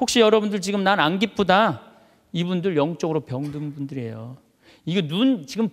혹시 여러분들 지금 난 안 기쁘다. 이분들 영적으로 병든 분들이에요. 이거 눈 지금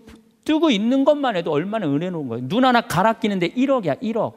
뜨고 있는 것만 해도 얼마나 은혜 놓은 거예요. 눈 하나 갈아 끼는데 1억이야, 1억.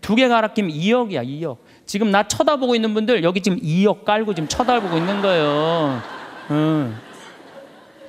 두 개 갈아 끼면 2억이야, 2억. 지금 나 쳐다보고 있는 분들 여기 지금 2억 깔고 지금 쳐다보고 있는 거예요. 응.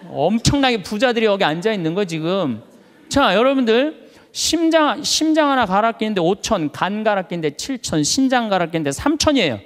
엄청나게 부자들이 여기 앉아 있는 거 지금. 자, 여러분들 심장 심장 하나 갈아 끼는데 5천, 간 갈아 끼는데 7천, 신장 갈아 끼는데 3천이에요.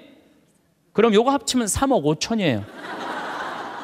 그럼 요거 합치면 3억 5천이에요.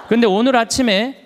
근데 오늘 아침에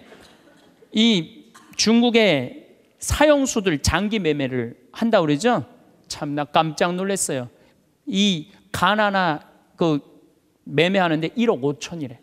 이 중국의 사형수들 장기 매매를 한다 그러죠? 참 나 깜짝 놀랐어요. 이간 하나 그 매매하는데 1억 5천이래.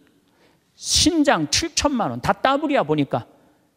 신장 7천만 원. 다 따블이야 보니까.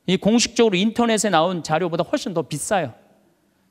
이 공식적으로 인터넷에 나온 자료보다 훨씬 더 비싸요.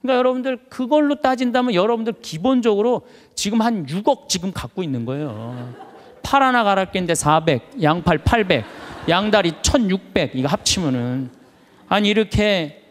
그러니까 여러분들 그걸로 따진다면 여러분들 기본적으로 지금 한 6억 지금 갖고 있는 거예요. 팔 하나 갈아 끼는데 400, 양팔 800, 양다리 1600 이거 합치면은 아니 이렇게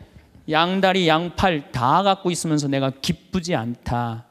양다리 양팔 다 갖고 있으면서 내가 기쁘지 않다.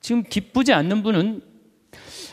지금 기쁘지 않는 분은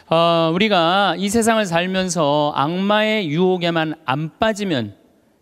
어, 우리가 이 세상을 살면서 악마의 유혹에만 안 빠지면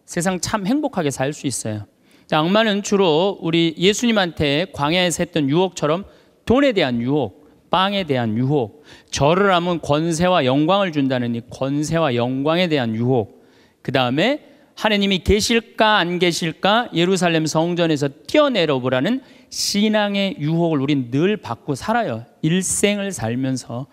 세상 참 행복하게 살 수 있어요. 악마는 주로 우리 예수님한테 광야에서 했던 유혹처럼 돈에 대한 유혹, 빵에 대한 유혹, 절을 하면 권세와 영광을 준다는 이 권세와 영광에 대한 유혹, 그 다음에 하나님이 계실까 안 계실까 예루살렘 성전에서 뛰어내려 보라는 신앙의 유혹을 우린 늘 받고 살아요. 일생을 살면서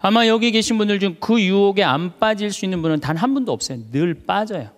아마 여기 계신 분들 중 그 유혹에 안 빠질 수 있는 분은 단 한 분도 없어요. 늘 빠져요.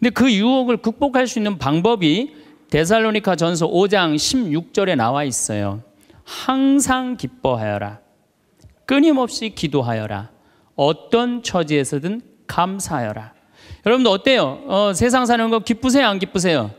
근데 그 유혹을 극복할 수 있는 방법이 데살로니카 전서 5장 16절에 나와 있어요. 항상 기뻐하여라. 끊임없이 기도하여라. 어떤 처지에서든 감사하여라. 여러분들 어때요? 어, 세상 사는 거 기쁘세요? 안 기쁘세요?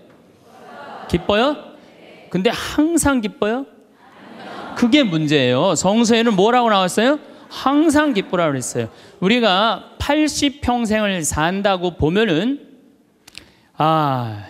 기뻐요? 근데 항상 기뻐요? 그게 문제예요. 성서에는 뭐라고 나왔어요? 항상 기쁘라 그랬어요. 우리가 80평생을 산다고 보면은 아,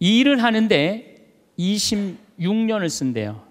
일을 하는데 26년을 쓴대요.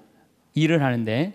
일을 하는데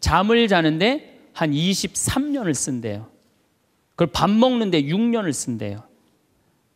잠을 자는데 한 23년을 쓴대요. 그걸 밥 먹는데 6년을 쓴대요.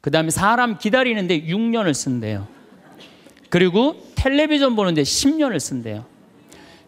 그 다음에 사람 기다리는데 6년을 쓴대요. 그리고 텔레비전 보는데 10년을 쓴대요.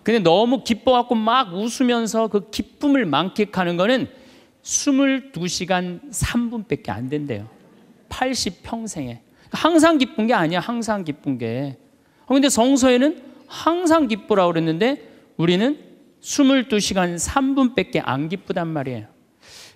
근데 너무 기뻐갖고 막 웃으면서 그 기쁨을 만끽하는 거는 22시간 3분밖에 안 된대요. 80평생에. 항상 기쁜 게 아니야, 항상 기쁜 게. 어, 근데 성서에는 항상 기쁘라 그랬는데 우리는 22시간 3분밖에 안 기쁘단 말이에요.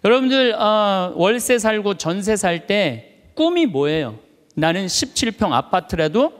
여러분들, 어, 월세 살고 전세 살 때 꿈이 뭐예요? 나는 17평 아파트라도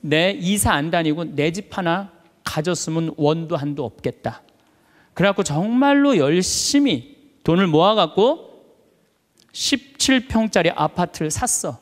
내 이사 안 다니고 내 집 하나 가졌으면 원도 한도 없겠다. 그래갖고 정말로 열심히 돈을 모아갖고 17평짜리 아파트를 샀어.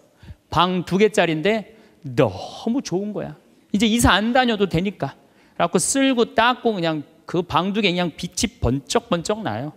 방 두 개짜리인데 너무 좋은 거야. 이제 이사 안 다녀도 되니까. 그래갖고 쓸고 닦고 그냥 그 방두개 그냥 빛이 번쩍번쩍 나요.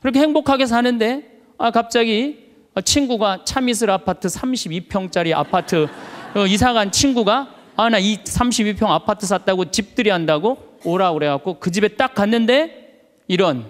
그렇게 행복하게 사는데 아 갑자기 친구가 차미슬 아파트 32평짜리 아파트 어, 이사 간 친구가 아, 나 이 32평 아파트 샀다고 집들이 한다고 오라 그래갖고 그 집에 딱 갔는데 이런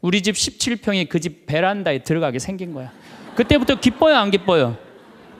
우리 집 17평이 그 집 베란다에 들어가게 생긴 거야. 그때부터 기뻐요, 안 기뻐요?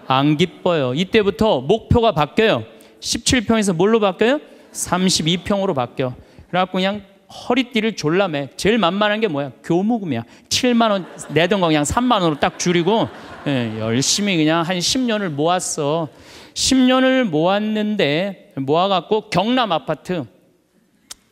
안 기뻐요. 이때부터 목표가 바뀌어요. 17평에서 뭘로 바뀌어요? 32평으로 바뀌어. 그래갖고 그냥 허리띠를 졸라매. 제일 만만한 게 뭐야? 교무금이야. 7만 원 내던 거 그냥 3만 원으로 딱 줄이고 예, 열심히 그냥 한 10년을 모았어. 10년을 모았는데 모아갖고 경남 아파트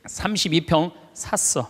32평 샀어.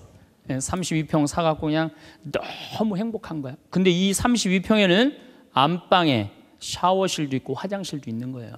32평 예, 사갖고 그냥 너무 행복한 거야. 근데 이 32평에는 안방에 샤워실도 있고 화장실도 있는 거예요.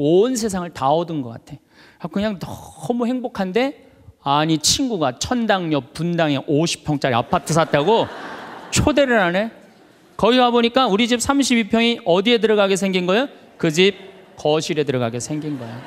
온 세상을 다 얻은 것 같아. 그냥 너무 행복한데 아니 친구가 천당역 분당에 50평짜리 아파트 샀다고 초대를 하네. 거기 와 보니까 우리 집 32평이 어디에 들어가게 생긴 거예요? 그 집 거실에 들어가게 생긴 거야.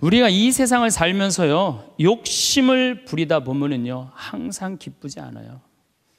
우리가 이 세상을 살면서요 욕심을 부리다 보면은요 항상 기쁘지 않아요.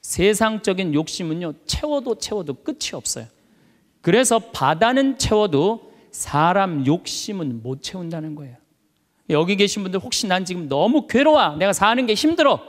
세상적인 욕심은요 채워도 채워도 끝이 없어요. 그래서 바다는 채워도 사람 욕심은 못 채운다는 거예요. 여기 계신 분들 혹시 난 지금 너무 괴로워. 내가 사는 게 힘들어.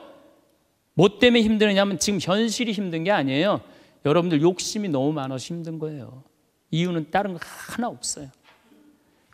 뭐 때문에 힘드느냐면 지금 현실이 힘든 게 아니에요. 여러분들 욕심이 너무 많아서 힘든 거예요. 이유는 다른 거 하나 없어요.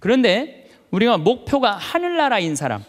그런데 우리가 목표가 하늘나라인 사람,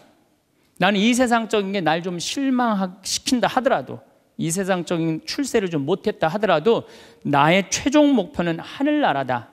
나는 이 세상적인 게 날 좀 실망시킨다 하더라도 이 세상적인 출세를 좀 못했다 하더라도 나의 최종 목표는 하늘나라다.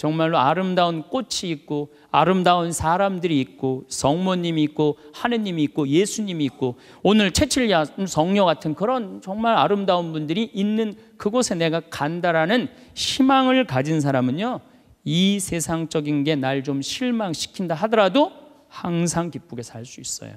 정말로 아름다운 꽃이 있고 아름다운 사람들이 있고 성모님이 있고 하느님이 있고 예수님이 있고 오늘 채칠야 성녀 같은 그런 정말 아름다운 분들이 있는 그곳에 내가 간다라는 희망을 가진 사람은요 이 세상적인 게 날 좀 실망시킨다 하더라도 항상 기쁘게 살 수 있어요.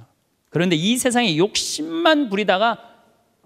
그런데 이 세상에 욕심만 부리다가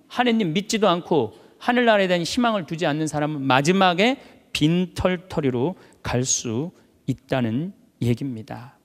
하느님 믿지도 않고 하늘나라에 대한 희망을 두지 않는 사람은 마지막에 빈털터리로 갈 수 있다는 얘기입니다.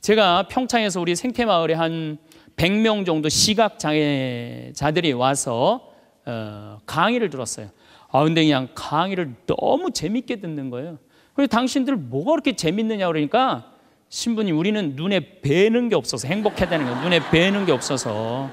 제가 평창에서 우리 생태마을에 한 100명 정도 시각장애자들이 와서 어, 강의를 들었어요. 아, 근데 그냥 강의를 너무 재밌게 듣는 거예요. 그래서 당신들 뭐가 그렇게 재밌느냐 그러니까 신부님 우리는 눈에 뵈는 게 없어서 행복해야 되는 거예요. 눈에 뵈는 게 없어서.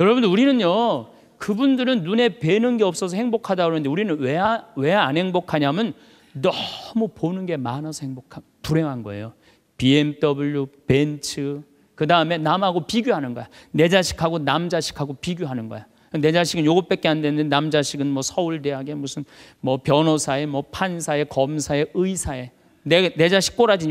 여러분들 우리는요 그분들은 눈에 뵈는 게 없어서 행복하다 그러는데 우리는 왜 안 행복하냐면 너무 보는 게 많아서 행복한 불행한 거예요. BMW, 벤츠, 그 다음에 남하고 비교하는 거야. 내 자식하고 남 자식하고 비교하는 거야. 내 자식은 요것밖에 안 됐는데 남 자식은 뭐 서울대학에 무슨 뭐 변호사에 뭐 판사에 검사에 의사에 내, 내 자식 꼬라진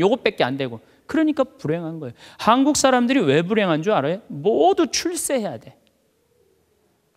요것밖에 안 되고 그러니까 불행한 거예요. 한국 사람들이 왜 불행한 줄 알아요? 모두 출세해야 돼.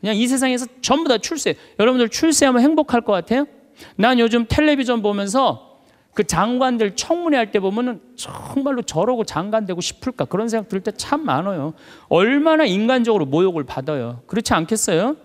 그냥 이 세상에서 전부 다 출세. 여러분들 출세하면 행복할 것 같아요? 난 요즘 텔레비전 보면서 그 장관들 청문회 할 때 보면은 정말로 저러고 장관 되고 싶을까 그런 생각 들 때 참 많아요. 얼마나 인간적으로 모욕을 받아요. 그렇지 않겠어요?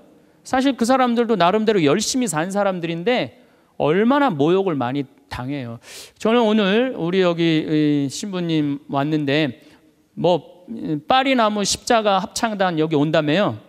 사실 그 사람들도 나름대로 열심히 산 사람들인데 얼마나 모욕을 많이 당해요. 저는 오늘 우리 여기 신부님 왔는데 뭐 파리나무 십자가 합창단 여기 온다며요.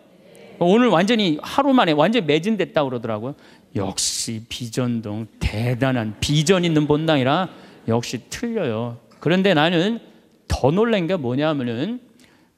오늘 완전히 하루 만에 완전히 매진됐다 그러더라고요. 역시 비전동 대단한 비전 있는 본당이라 역시 틀려요. 그런데 나는 더 놀란 게 뭐냐면은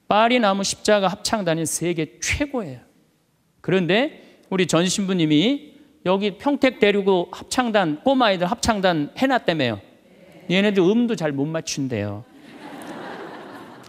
파리 나무 십자가 합창단이 세계 최고예요. 그런데 우리 전 신부님이 여기 평택 데리고 합창단 꼬마이들 합창단 해놨다며요. 얘네들 음도 잘 못 맞춘대요.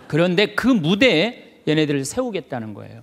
그런데 그 무대에 얘네들을 세우겠다는 거예요.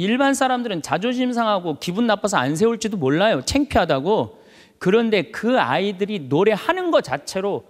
일반 사람들은 자존심 상하고 기분 나빠서 안 세울지도 몰라요. 창피하다고. 그런데 그 아이들이 노래하는 것 자체로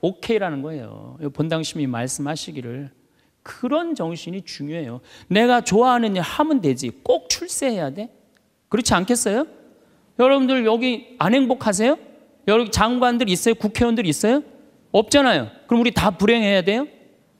오케이라는 거예요. 본당심이 말씀하시기를. 그런 정신이 중요해요. 내가 좋아하는 일 하면 되지. 꼭 출세해야 돼? 그렇지 않겠어요? 여러분들 여기 안 행복하세요? 여기 장관들 있어요? 국회의원들 있어요? 없잖아요. 그럼 우리 다 불행해야 돼요?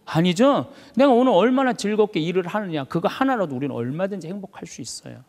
아니죠. 내가 오늘 얼마나 즐겁게 일을 하느냐. 그거 하나라도 우리는 얼마든지 행복할 수 있어요.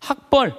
학벌,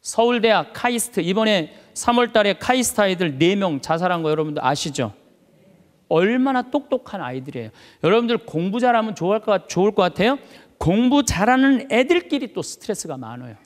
서울대학 카이스트, 이번에 3월 달에 카이스트 아이들 4명 자살한 거 여러분들 아시죠? 얼마나 똑똑한 아이들이에요. 여러분들 공부 잘하면 좋을 것, 좋을 것 같아요? 공부 잘하는 애들끼리 또 스트레스가 많아요.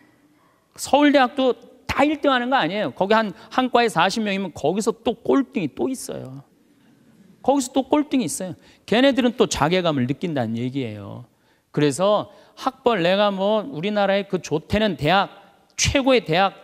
서울대학도 다 1등 하는 거 아니에요. 거기 한, 한 과에 40명이면 거기서 또 꼴등이 또 있어요. 거기서 또 꼴등이 있어요. 걔네들은 또 자괴감을 느낀다는 얘기예요. 그래서 학벌 내가 뭐 우리나라의 그 좋대는 대학 최고의 대학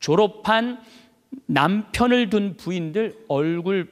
졸업한 남편을 둔 부인들 얼굴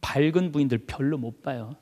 밝은 부인들 별로 못 봐요.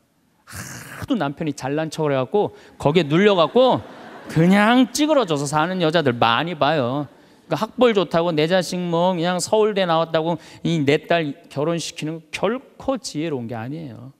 하도 남편이 잘난 척을 해갖고 거기에 눌려갖고 그냥 찌그러져서 사는 여자들 많이 봐요. 그러니까 학벌 좋다고 내 자식 뭐 그냥 서울대 나왔다고 이 내 딸 결혼시키는 거 결코 지혜로운 게 아니에요.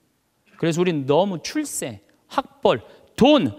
그래서 우리는 너무 출세, 학벌, 돈.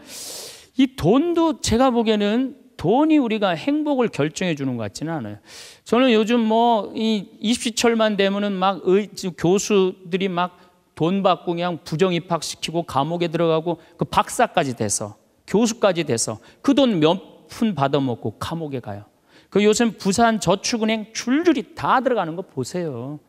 이 돈도 제가 보기에는 돈이 우리가 행복을 결정해 주는 것 같지는 않아요. 저는 요즘 뭐 이 입시철만 되면은 막 의, 교수들이 막 돈 받고 그냥 부정 입학시키고 감옥에 들어가고 그 박사까지 돼서 교수까지 돼서 그 돈 몇 푼 받아먹고 감옥에 가요. 그 요즘 부산 저축은행 줄줄이 다 들어가는 거 보세요.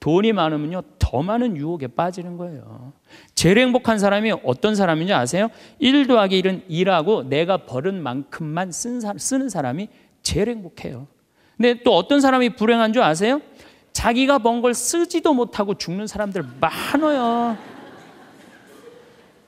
돈이 많으면요 더 많은 유혹에 빠지는 거예요. 제일 행복한 사람이 어떤 사람인지 아세요? 일 더하기 일은 일하고 내가 벌은 만큼만 쓴 사, 쓰는 사람이 제일 행복해요. 근데 또 어떤 사람이 불행한 줄 아세요? 자기가 번 걸 쓰지도 못하고 죽는 사람들 많아요.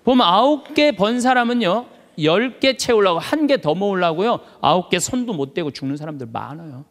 보면 아홉 개 번 사람은요, 열개 채우려고 한 개 더 모으려고요, 아홉 개 손도 못 대고 죽는 사람들 많아요.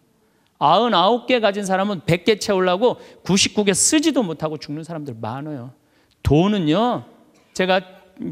아흔아홉 개 가진 사람은 백개 채우려고 99개 쓰지도 못하고 죽는 사람들 많아요. 돈은요, 제가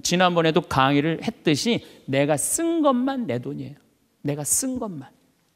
지난번에도 강의를 했듯이 내가 쓴 것만 내 돈이에요. 내가 쓴 것만.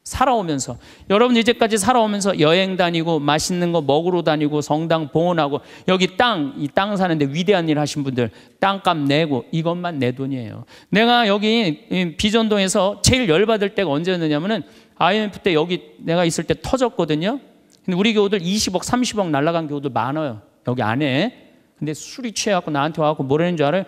살아오면서 여러분 이제까지 살아오면서 여행 다니고 맛있는 거 먹으러 다니고 성당 봉헌하고 여기 땅 이 땅 사는데 위대한 일 하신 분들 땅값 내고 이것만 내 돈이에요. 내가 여기 비전동에서 제일 열받을 때가 언제였느냐면은 IMF 때 여기 내가 있을 때 터졌거든요. 근데 우리 교우들 20억 30억 날라간 교우들 많아요. 여기 안에 근데 술이 취해갖고 나한테 와갖고 뭐라는 줄 알아요?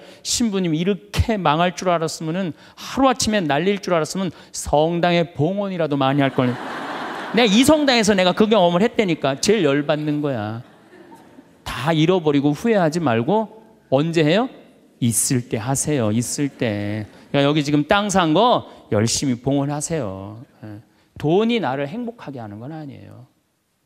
신부님 이렇게 망할 줄 알았으면은 하루아침에 날릴 줄 알았으면 성당에 봉헌이라도 많이 할 걸. 내가 이 성당에서 내가 그 경험을 했다니까 제일 열받는 거야. 다 잃어버리고 후회하지 말고 언제 해요? 있을 때 하세요. 있을 때. 그러니까 여기 지금 땅 산 거 열심히 봉헌하세요. 예. 돈이 나를 행복하게 하는 건 아니에요.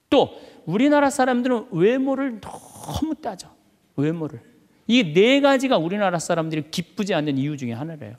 또 우리나라 사람들은 외모를 너무 따져. 외모를. 이 네 가지가 우리나라 사람들이 기쁘지 않는 이유 중에 하나래요.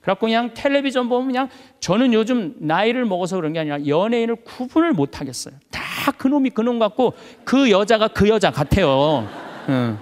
그래갖고 그냥 텔레비전 보면 그냥 저는 요즘 나이를 먹어서 그런 게 아니라 연예인을 구분을 못 하겠어요. 다 그놈이 그놈 같고 그 여자가 그 여자 같아요. 응.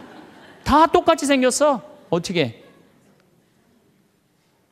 다 똑같이 생겼어. 어떻게?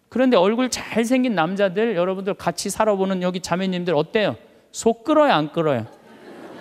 그런데 얼굴 잘생긴 남자들 여러분들 같이 살아보는 여기 자매님들 어때요? 속 끓어요 안 끓어요?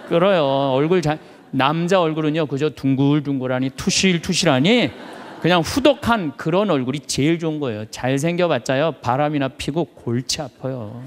끓어요. 얼굴 잘 남자 얼굴은요 그저 둥글둥글하니 투실투실하니 그냥 후덕한 그런 얼굴이 제일 좋은 거예요. 잘생겨봤자요 바람이나 피고 골치 아파요.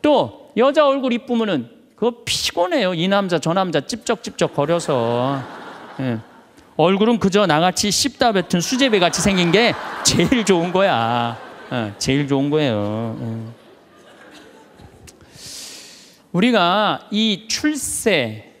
또 여자 얼굴 이쁘면은 그거 피곤해요. 이 남자 저 남자 찝쩍찝쩍 거려서 예. 얼굴은 그저 나같이 씹다 뱉은 수제비 같이 생긴 게 제일 좋은 거야. 예. 제일 좋은 거예요. 예. 우리가 이 출세,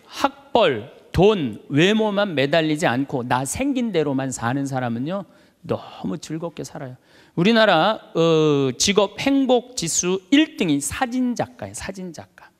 학벌, 돈, 외모만 매달리지 않고 나 생긴 대로만 사는 사람은요 너무 즐겁게 살아요. 우리나라 어, 직업 행복 지수 1등이 사진 작가예요. 사진 작가.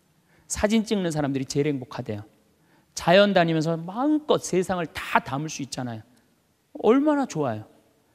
사진 찍는 사람들이 제일 행복하대요. 자연 다니면서 마음껏 세상을 다 담을 수 있잖아요. 얼마나 좋아요.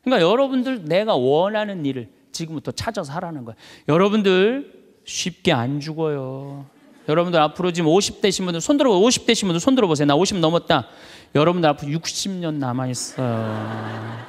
그러니까 여러분들 내가 원하는 일을 지금부터 찾아서 하라는 거예요. 여러분들 쉽게 안 죽어요. 여러분들 앞으로 지금 50대신 분들 손 들어 50대신 분들 손 들어 보세요. 나 50 넘었다. 여러분들 앞으로 60년 남아 있어요.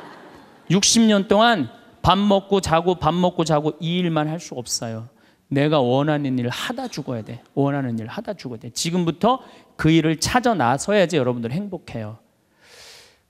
60년 동안 밥 먹고 자고 밥 먹고 자고 이 일만 할 수 없어요. 내가 원하는 일을 하다 죽어야 돼. 원하는 일을 하다 죽어야 돼. 지금부터 그 일을 찾아 나서야지 여러분들 행복해요.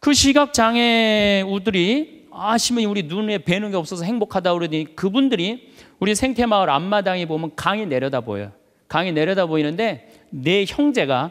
그 시각 장애우들이 아시면 우리 눈에 뵈는 게 없어서 행복하다 그러더니 그분들이 우리 생태마을 앞마당에 보면 강이 내려다 보여요. 강이 내려다 보이는데 내 형제가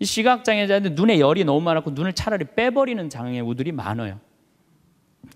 이 시각장애자인데 눈에 열이 너무 많았고 눈을 차라리 빼버리는 장애우들이 많아요.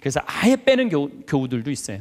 그래서 아예 빼는 교우, 교우들도 있어요.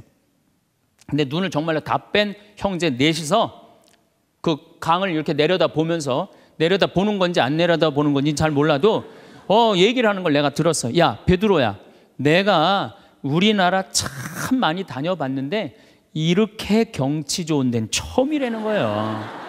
근데 눈을 정말로 다 뺀 형제 넷이서 그 강을 이렇게 내려다 보면서 내려다 보는 건지 안 내려다 보는 건지 잘 몰라도 어 얘기를 하는 걸 내가 들었어. 야 베드로야, 내가 우리나라 참 많이 다녀봤는데 이렇게 경치 좋은 데는 처음이라는 거예요.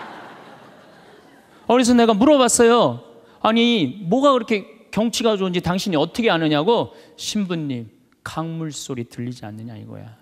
그래서 내가 물어봤어요. 아니, 뭐가 그렇게 경치가 좋은지 당신이 어떻게 아느냐고 신부님, 강물 소리 들리지 않느냐 이거야.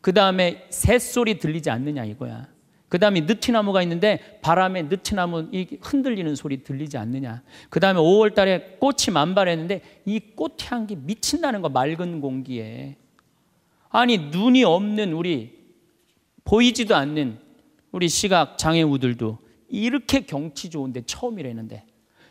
그 다음에 새 소리 들리지 않느냐 이거야. 그 다음에 느티나무가 있는데 바람에 느티나무 흔들리는 소리 들리지 않느냐. 그 다음에 5월 달에 꽃이 만발했는데 이 꽃 향기 미친다는 거 맑은 공기에. 아니, 눈이 없는 우리, 보이지도 않는 우리 시각 장애우들도 이렇게 경치 좋은데 처음이라는데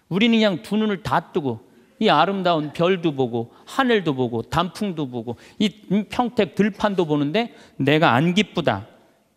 우리는 그냥 두 눈을 다 뜨고 이 아름다운 별도 보고 하늘도 보고 단풍도 보고 이 평택 들판도 보는데 내가 안 기쁘다.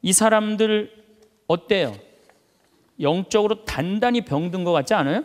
이 사람들 어때요? 영적으로 단단히 병든 것 같지 않아요?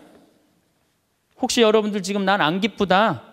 혹시 여러분들 지금 난 안 기쁘다.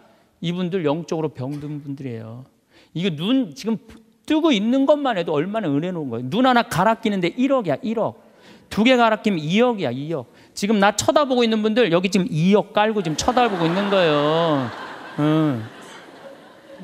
이분들 영적으로 병든 분들이에요. 이거 눈 지금 뜨고 있는 것만 해도 얼마나 은혜로운 거예요. 눈 하나 갈아 끼는데 1억이야, 1억. 두 개 갈아 끼면 2억이야, 2억. 지금 나 쳐다보고 있는 분들 여기 지금 2억 깔고 지금 쳐다보고 있는 거예요. 응.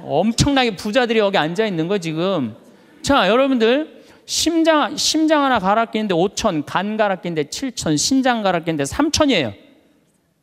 엄청나게 부자들이 여기 앉아 있는 거 지금. 자, 여러분들 심장 심장 하나 갈아 끼는데 5천, 간 갈아 끼는데 7천, 신장 갈아 끼는데 3천이에요.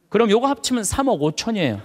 그럼 요거 합치면 3억 5천이에요.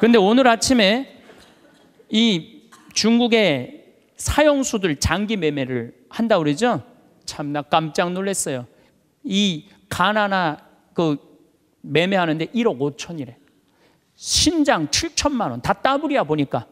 근데 오늘 아침에 이 중국의 사형수들 장기 매매를 한다 그러죠? 참 나 깜짝 놀랐어요. 이 가나나 그 매매하는데 1억 5천이래. 신장 7천만 원. 다 따블이야 보니까.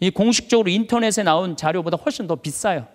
이 공식적으로 인터넷에 나온 자료보다 훨씬 더 비싸요.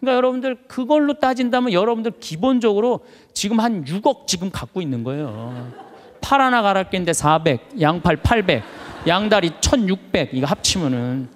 그러니까 여러분들 그걸로 따진다면 여러분들 기본적으로 지금 한 6억 지금 갖고 있는 거예요. 팔 하나 갈아 끼는데 400, 양팔 800, 양다리 1600 이거 합치면은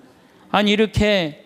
아니 이렇게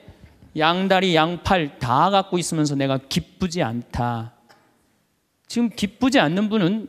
양다리 양팔 다 갖고 있으면서 내가 기쁘지 않다. 지금 기쁘지 않는 분은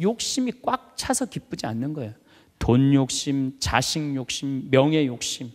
욕심이 꽉 차서 기쁘지 않는 거예요. 돈 욕심, 자식 욕심, 명예 욕심.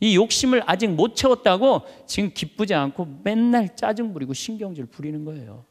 이 욕심을 아직 못 채웠다고 지금 기쁘지 않고 맨날 짜증 부리고 신경질 부리는 거예요.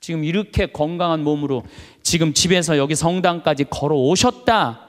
지금 이렇게 건강한 몸으로 지금 집에서 여기 성당까지 걸어 오셨다.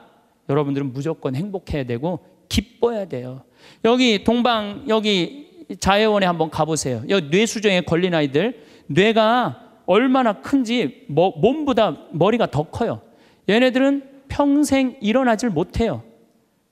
여러분들은 무조건 행복해야 되고 기뻐야 돼요. 여기 동방 여기 자해원에 한번 가보세요. 여기 뇌수정에 걸린 아이들 뇌가 얼마나 큰지 몸보다 머리가 더 커요. 얘네들은 평생 일어나질 못해요.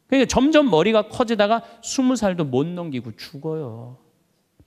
그러니까 점점 머리가 커지다가 스무 살도 못 넘기고 죽어요.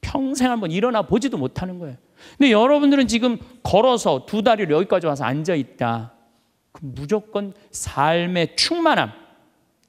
평생 한번 일어나 보지도 못하는 거예요. 근데 여러분들은 지금 걸어서 두 다리를 여기까지 와서 앉아 있다. 무조건 삶의 충만함,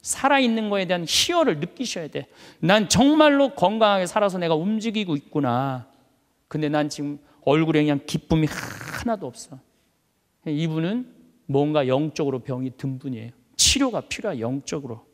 살아있는 거에 대한 희열을 느끼셔야 돼. 난 정말로 건강하게 살아서 내가 움직이고 있구나. 근데 난 지금 얼굴에 그냥 기쁨이 하나도 없어. 이분은 뭔가 영적으로 병이 든 분이에요. 치료가 필요해, 영적으로.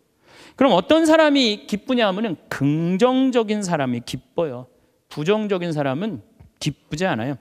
그럼 어떤 사람이 기쁘냐 하면은 긍정적인 사람이 기뻐요. 부정적인 사람은 기쁘지 않아요.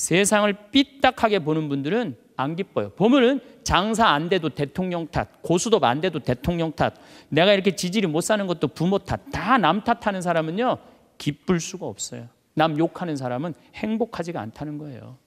세상을 삐딱하게 보는 분들은 안 기뻐요. 보면은 장사 안 돼도 대통령 탓, 고수도 안 돼도 대통령 탓, 내가 이렇게 지질이 못 사는 것도 부모 탓, 다 남 탓하는 사람은요, 기쁠 수가 없어요. 남 욕하는 사람은 행복하지가 않다는 거예요.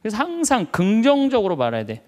그래서 항상 긍정적으로 말해야 돼.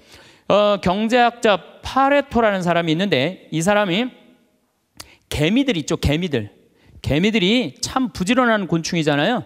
어, 경제학자 파레토라는 사람이 있는데 이 사람이 개미들 있죠, 개미들. 개미들이 참 부지런한 곤충이잖아요.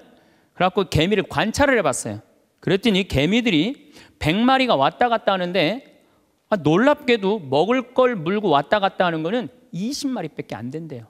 그래갖고 개미를 관찰을 해봤어요. 그랬더니 개미들이 100마리가 왔다 갔다 하는데 아, 놀랍게도 먹을 걸 물고 왔다 갔다 하는 거는 20마리밖에 안 된대요.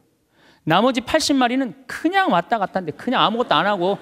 나머지 80마리는 그냥 왔다 갔다 하는데 그냥 아무것도 안 하고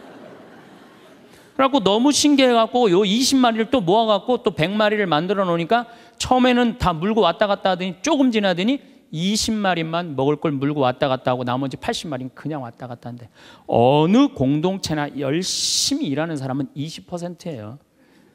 그래갖고 너무 신기해갖고 요 20마리를 또 모아갖고 또 100마리를 만들어 놓으니까 처음에는 다 물고 왔다 갔다 하더니 조금 지나더니 20마리만 먹을 걸 물고 왔다 갔다 하고 나머지 80마리는 그냥 왔다 갔다 하는데 어느 공동체나 열심히 일하는 사람은 20%예요.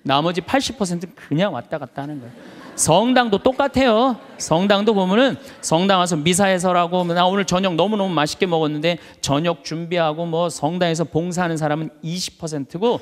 나머지 80%는 그냥 왔다 갔다 하는 거예요. 성당도 똑같아요. 성당도 보면은 성당 와서 미사해설하고 나 오늘 저녁 너무너무 맛있게 먹었는데 저녁 준비하고 뭐 성당에서 봉사하는 사람은 20%고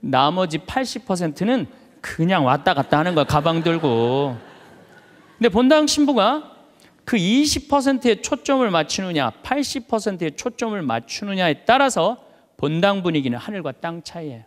나머지 80%는 그냥 왔다 갔다 하는 거야. 가방 들고. 근데 본당 신부가 그 20%의 초점을 맞추느냐, 80%의 초점을 맞추느냐에 따라서 본당 분위기는 하늘과 땅 차이예요.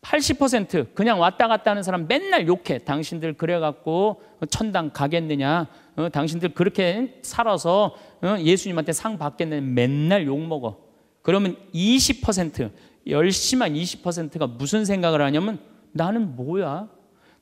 80% 그냥 왔다 갔다 하는 사람 맨날 욕해. 당신들 그래갖고 천당 가겠느냐? 어, 당신들 그렇게 살아서 어, 예수님한테 상 받겠느냐? 맨날 욕 먹어. 그러면 20% 열심한 20%가 무슨 생각을 하냐면 나는 뭐야?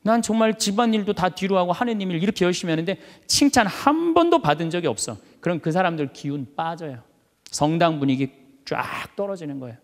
난 정말 집안일도 다 뒤로 하고 하느님 일 이렇게 열심히 하는데 칭찬 한 번도 받은 적이 없어. 그럼 그 사람들 기운 빠져요. 성당 분위기 쫙 떨어지는 거예요.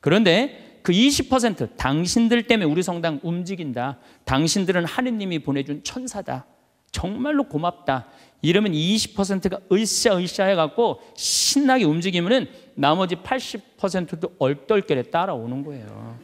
그런데 그 20% 당신들 때문에 우리 성당 움직인다. 당신들은 하느님이 보내준 천사다. 정말로 고맙다. 이러면 20%가 으쌰으쌰 해갖고 신나게 움직이면은 나머지 80%도 얼떨결에 따라오는 거예요.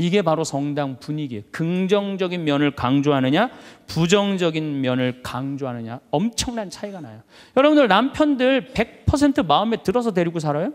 이게 바로 성당 분위기예요. 긍정적인 면을 강조하느냐, 부정적인 면을 강조하느냐, 엄청난 차이가 나요. 여러분들 남편들 100% 마음에 들어서 데리고 살아요?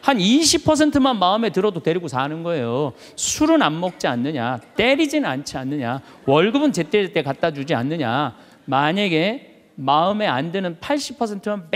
한 20%만 마음에 들어도 데리고 사는 거예요. 술은 안 먹지 않느냐, 때리지는 않지 않느냐, 월급은 제때제때 갖다 주지 않느냐. 만약에 마음에 안 드는 80%만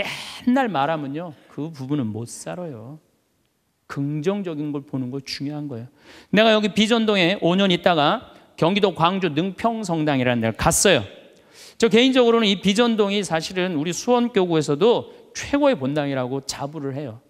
맨날 말하면요, 그 부분은 못 살아요. 긍정적인 걸 보는 거 중요한 거예요. 내가 여기 비전동에 5년 있다가 경기도 광주 능평성당이라는 데를 갔어요. 저 개인적으로는 이 비전동이 사실은 우리 수원교구에서도 최고의 본당이라고 자부를 해요.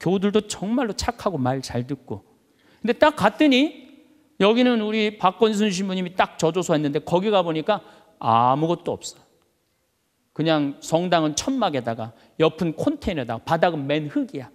교우들도 정말로 착하고 말 잘 듣고. 근데 딱 갔더니 여기는 우리 박건순 신부님이 딱 저조소 했는데 거기 가보니까 아무것도 없어. 그냥 성당은 천막에다가 옆은 콘테이너에다가 바닥은 맨 흙이야.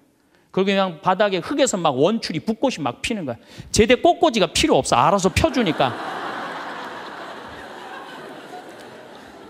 그리고 그냥 바닥에 흙에서 막 원줄이 붓꽃이 막 피는 거야. 제대 꽃꽂이가 필요 없어. 알아서 펴주니까.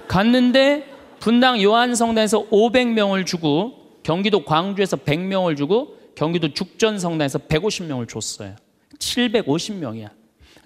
갔는데 분당 요한성당에서 500명을 주고 경기도 광주에서 100명을 주고 경기도 죽전성당에서 150명을 줬어요. 750명이야.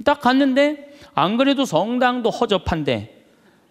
딱 갔는데 안 그래도 성당도 허접한데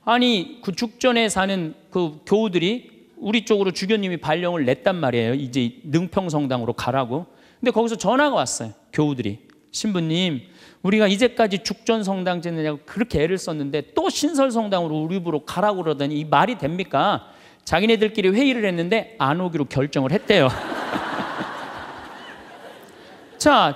아니 그 죽전에 사는 그 교우들이 우리 쪽으로 주교님이 발령을 냈단 말이에요. 이제 능평성당으로 가라고. 근데 거기서 전화가 왔어요. 교우들이. 신부님, 우리가 이제까지 죽전성당 짓느냐고 그렇게 애를 썼는데 또 신설성당으로 우리 집으로 가라고 그러더니 이 말이 됩니까? 자기네들끼리 회의를 했는데 안 오기로 결정을 했대요. 자,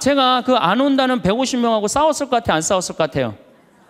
제가 그 안 온다는 150명하고 싸웠을 것 같아요? 안 싸웠을 것 같아요?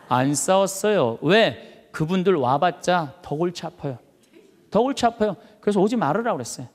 안 싸웠어요. 왜? 그분들 와봤자 더 골치 아파요. 더 골치 아파요. 그래서 오지 말으라고 그랬어요.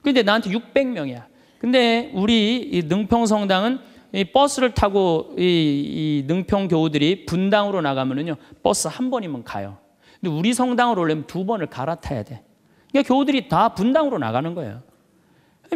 근데 나한테 600명이야. 근데 우리 이 능평성당은 이 버스를 타고 이, 이 능평 교우들이 분당으로 나가면은요 버스 한 번이면 가요. 근데 우리 성당으로 오려면 두 번을 갈아타야 돼. 그러니까 교우들이 다 분당으로 나가는 거예요.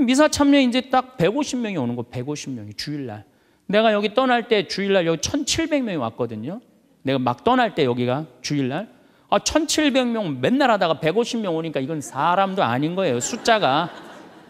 미사 참여 이제 딱 150명이 오는 거 150명이 주일날. 내가 여기 떠날 때 주일날 여기 1,700명이 왔거든요. 내가 막 떠날 때 여기가 주일날. 아, 1,700명 맨날 하다가 150명 오니까 이건 사람도 아닌 거예요. 숫자가.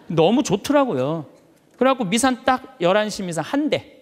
너무 좋더라고요. 그래갖고 미산 딱 11시 미사 한 대.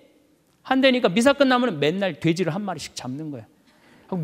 한 대니까 미사 끝나면 맨날 돼지를 한 마리씩 잡는 거예요.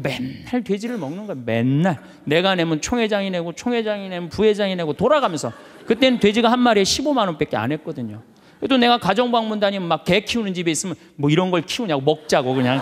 맨날 돼지를 먹는 거야. 맨날. 내가 내면 총회장이 내고 총회장이 내면 부회장이 내고 돌아가면서 그때는 돼지가 한 마리에 15만 원밖에 안 했거든요. 또 내가 가정 방문 다니면 막 개 키우는 집에 있으면 뭐 이런 걸 키우냐고 먹자고 그냥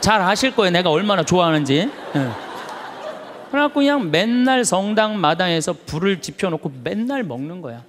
잘 아실 거예요. 내가 얼마나 좋아하는지. 네. 그래갖고 그냥 맨날 성당 마당에서 불을 지펴놓고 맨날 먹는 거야.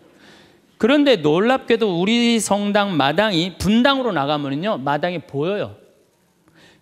그런데 놀랍게도 우리 성당 마당이 분당으로 나가면요 마당이 보여요.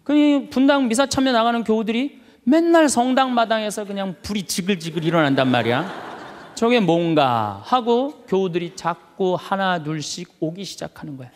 그 분당 미사 참여 나가는 교우들이 맨날 성당 마당에서 그냥 불이 지글지글 일어난단 말이야. 저게 뭔가 하고 교우들이 자꾸 하나 둘씩 오기 시작하는 거야.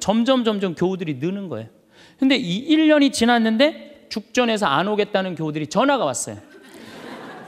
점점 점점 교우들이 느는 거예요. 근데 이 1년이 지났는데 죽전에서 안 오겠다는 교우들이 전화가 왔어요.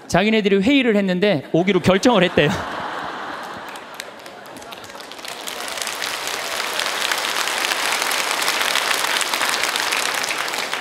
자기네들이 회의를 했는데 오기로 결정을 했대요.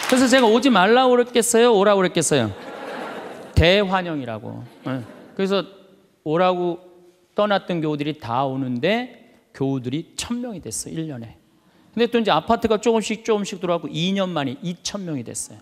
그래서 제가 오지 말라고 그랬겠어요? 오라고 그랬겠어요? 대환영이라고. 네. 그래서 오라고 떠났던 교우들이 다 오는데 교우들이 천명이 됐어요. 1년에. 근데 또 이제 아파트가 조금씩 조금씩 들어가고 2년 만에 2천 명이 됐어요.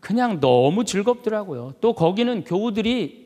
그냥 너무 즐겁더라고요. 또 거기는 교우들이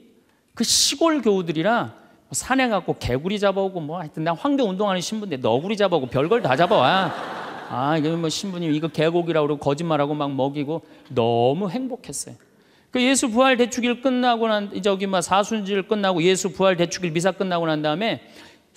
그 시골 교우들이라 산에 가고 개구리 잡아오고 뭐 하여튼 나 황대 운동하는 신부인데 너구리 잡아오고 별걸 다 잡아와. 아, 이거 뭐 신부님 이거 개고기라고 그러고 거짓말하고 막 먹이고 너무 행복했어요. 그 예수 부활 대축일 끝나고 난 저기 막 사순절 끝나고 예수 부활 대축일 미사 끝나고 난 다음에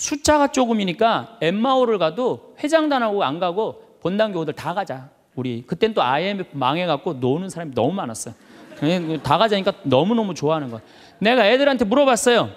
숫자가 조금이니까 엠마오를 가도 회장단하고 안 가고 본당 교우들 다 가자. 우리 그땐 또 IMF 망해갖고 노는 사람이 너무 많았어요. 다 가자니까 너무 너무 좋아하는 거야. 내가 애들한테 물어봤어요.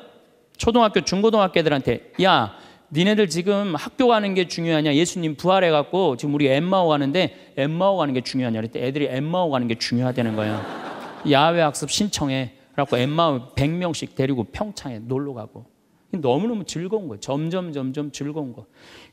초등학교, 중고등학교 애들한테 야 니네들 지금 학교 가는 게 중요하냐? 예수님 부활해 갖고 지금 우리 엠마오 가는데 엠마오 가는 게 중요하냐? 그랬더니 애들이 엠마오 가는 게 중요하다는 거예요. 야외 학습 신청해. 그래갖고 엠마오 100명씩 데리고 평창에 놀러 가고. 너무너무 즐거운 거예요. 점점 점점 즐거운 거.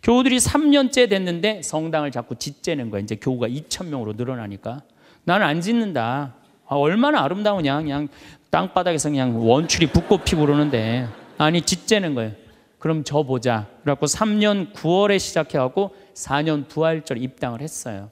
교우들이 3년째 됐는데 성당을 자꾸 짓재는 거예요. 이제 교우가 2천 명으로 늘어나니까 나는 안 짓는다. 아, 얼마나 아름다우냐. 그냥 땅바닥에서 그냥 원출이 붓고 피고 그러는데 아니 짓재는 거예요. 그럼 저 보자. 그래갖고 3년 9월에 시작해갖고 4년 부활절 입당을 했어요.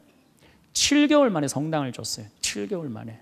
7개월 만에 성당을 줬어요. 7개월 만에.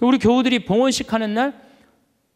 우리 교우들이 봉헌식 하는 날,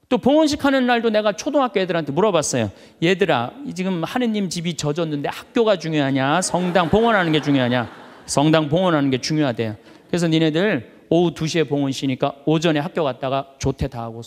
또 봉헌식 하는 날도 내가 초등학교 애들한테 물어봤어요. 얘들아, 지금 하느님 집이 젖었는데 학교가 중요하냐? 성당 봉헌하는 게 중요하냐? 성당 봉헌하는 게 중요하대요. 그래서 니네들 오후 2시에 봉헌 쉬니까 오전에 학교 갔다가 조퇴 다 하고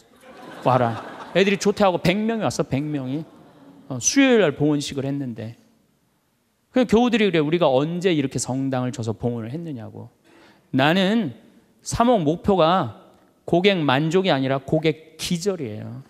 와라. 애들이 조퇴하고 100명이 왔어, 100명이. 어, 수요일 날 봉헌식을 했는데 그 교우들이 그래 우리가 언제 이렇게 성당을 쳐서 봉헌을 했느냐고 나는 사목 목표가 고객 만족이 아니라 고객 기절이에요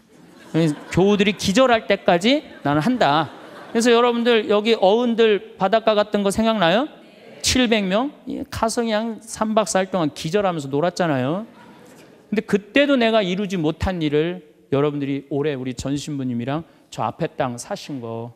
교우들이 기절할 때까지 나는 한다 그래서 여러분들 여기 어른들 바닷가 같은 거 생각나요? 700명 가서 그냥 3박 4일 동안 기절하면서 놀았잖아요 근데 그때도 내가 이루지 못한 일을 여러분들이 올해 우리 전 신부님이랑 저 앞에 땅 사신 거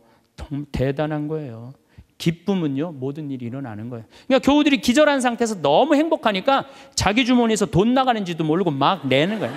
대단한 거예요. 기쁨은요 모든 일이 일어나는 거예요. 그러니까 교우들이 기절한 상태에서 너무 행복하니까 자기 주머니에서 돈 나가는지도 모르고 막 내는 거예요.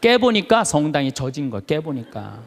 깨보니까 성당이 젖은 거예요. 깨보니까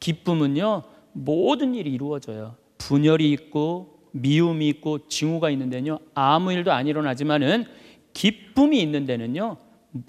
기쁨은요 모든 일이 이루어져요. 분열이 있고 미움이 있고 징후가 있는데요 아무 일도 안 일어나지만은 기쁨이 있는 데는요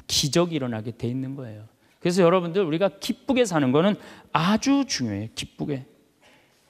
기적이 일어나게 돼 있는 거예요. 그래서 여러분들 우리가 기쁘게 사는 거는 아주 중요해요. 기쁘게.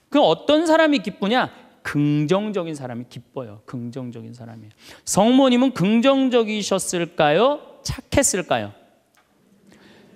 그 어떤 사람이 기쁘냐? 긍정적인 사람이 기뻐요. 긍정적인 사람이. 성모님은 긍정적이셨을까요? 착했을까요?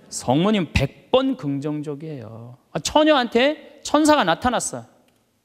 성모님 100번 긍정적이에요. 아, 처녀한테 천사가 나타났어.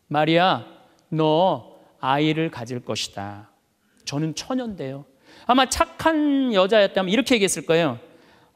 마리아, 너 아이를 가질 것이다. 저는 처녀인데요. 아마 착한 여자였다면 이렇게 얘기했을 거예요.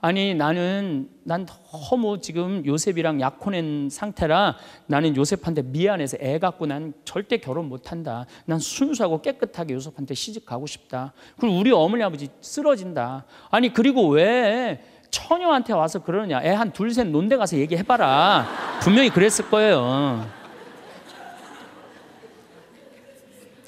아니 나는 난 너무 지금 요셉이랑 약혼한 상태라 나는 요셉한테 미안해서 애 갖고 난 절대 결혼 못 한다. 난 순수하고 깨끗하게 요셉한테 시집 가고 싶다. 그리고 우리 어머니 아버지 쓰러진다. 아니 그리고 왜 처녀한테 와서 그러느냐? 애 한 둘 셋 논데 가서 얘기해 봐라. 분명히 그랬을 거예요.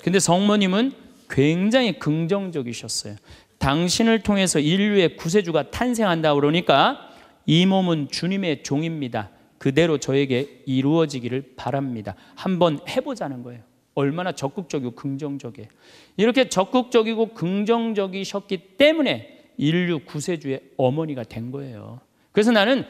근데 성모님은 굉장히 긍정적이셨어요. 당신을 통해서 인류의 구세주가 탄생한다 그러니까 이 몸은 주님의 종입니다. 그대로 저에게 이루어지기를 바랍니다. 한번 해보자는 거예요. 얼마나 적극적이고 긍정적이에요. 이렇게 적극적이고 긍정적이셨기 때문에 인류 구세주의 어머니가 된 거예요. 그래서 나는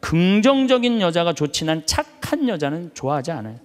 긍정적인 여자가 좋지 난 착한 여자는 좋아하지 않아요.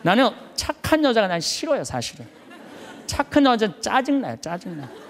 나는 착한 여자가 난 싫어요, 사실은. 착한 여자 짜증나요, 짜증나.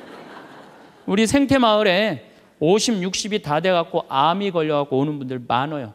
우리 생태 마을에 50, 60이 다 돼갖고 암이 걸려갖고 오는 분들 많아요.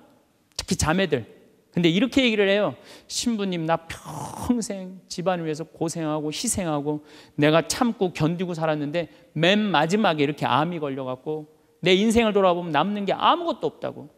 특히 자매들. 근데 이렇게 얘기를 해요. 신부님, 나 평생 집안 위해서 고생하고 희생하고 내가 참고 견디고 살았는데 맨 마지막에 이렇게 암이 걸려갖고 내 인생을 돌아보면 남는 게 아무것도 없다고.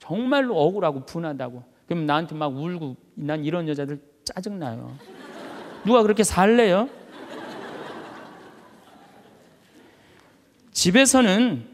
정말로 억울하고 분하다고. 그럼 나한테 막 울고 난 이런 여자들 짜증나요. 누가 그렇게 살래요? 집에서는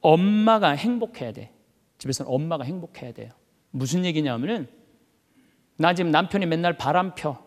엄마가 행복해야 돼. 집에서는 엄마가 행복해야 돼요. 무슨 얘기냐면은 나 지금 남편이 맨날 바람 펴.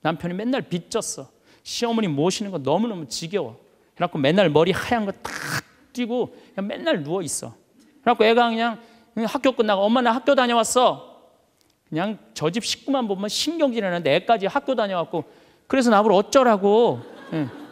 남편이 맨날 빚졌어. 시어머니 모시는 거 너무너무 지겨워. 그래갖고 맨날 머리 하얀 거 탁 띄고 그냥 맨날 누워 있어. 그래갖고 애가 그냥 학교 끝나고 엄마 나 학교 다녀왔어. 그냥 저 집 식구만 보면 신경질 나는데 애까지 학교 다녀왔고 그래서 나보고 어쩌라고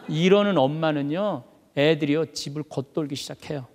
이러는 엄마는요 애들이요 집을 겉돌기 시작해요.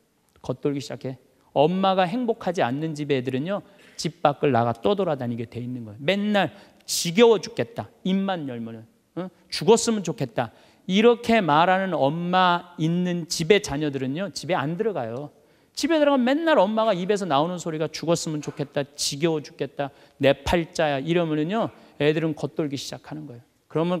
겉돌기 시작해. 엄마가 행복하지 않는 집 애들은요 집 밖을 나가 떠돌아다니게 돼 있는 거예요. 맨날 지겨워 죽겠다. 입만 열면은 어? 죽었으면 좋겠다. 이렇게 말하는 엄마 있는 집의 자녀들은요 집에 안 들어가요. 집에 들어가면 맨날 엄마가 입에서 나오는 소리가 죽었으면 좋겠다, 지겨워 죽겠다, 내 팔자야 이러면은요 애들은 겉돌기 시작하는 거예요. 그러면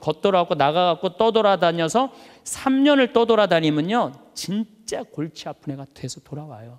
겉돌아갖고 나가갖고 떠돌아다녀서 3년을 떠돌아다니면요 진짜 골치 아픈 애가 돼서 돌아와요.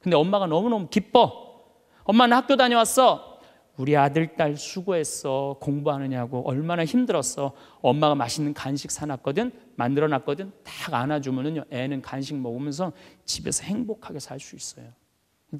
근데 엄마가 너무너무 기뻐. 엄마는 학교 다녀왔어. 우리 아들, 딸 수고했어. 공부하느냐고. 얼마나 힘들었어. 엄마가 맛있는 간식 사놨거든. 만들어 놨거든. 딱 안아주면은요. 애는 간식 먹으면서 집에서 행복하게 살 수 있어요.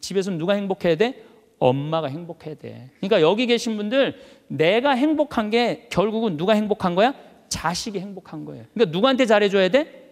집에서 누가 행복해야 돼? 엄마가 행복해야 돼. 그러니까 여기 계신 분들 내가 행복한 게 결국은 누가 행복한 거야? 자식이 행복한 거예요. 그러니까 누구한테 잘해줘야 돼?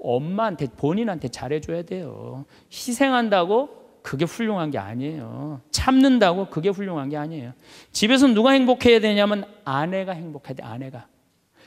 엄마한테 본인한테 잘해줘야 돼요. 희생한다고 그게 훌륭한 게 아니에요. 참는다고 그게 훌륭한 게 아니에요. 집에서 누가 행복해야 되냐면 아내가 행복해야 돼. 아내가.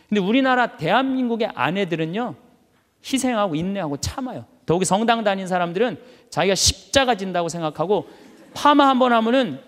근데 우리나라 대한민국의 아내들은요 희생하고 인내하고 참아요. 더욱이 성당 다닌 사람들은 자기가 십자가 진다고 생각하고 파마 한 번 하면은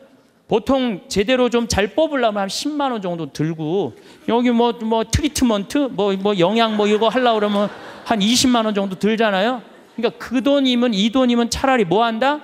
보통 제대로 좀 잘 뽑으려면 한 10만 원 정도 들고 여기 뭐 뭐 트리트먼트 뭐뭐 영양 뭐 이거 하려 그러면 한 20만 원 정도 들잖아요. 그러니까 그 돈이면 이 돈이면 차라리 뭐 한다?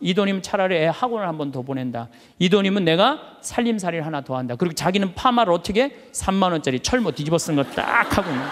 이 돈이면 차라리 애 학원을 한 번 더 보낸다. 이 돈이면 내가 살림살이를 하나 더 한다. 그리고 자기는 파마를 어떻게 3만 원짜리 철모 뒤집어 쓴 거 딱 하고 있는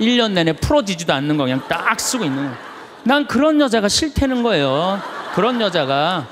1년 내내 풀어지지도 않는 거 그냥 딱 쓰고 있는 거예요. 난 그런 여자가 싫다는 거예요. 그런 여자가.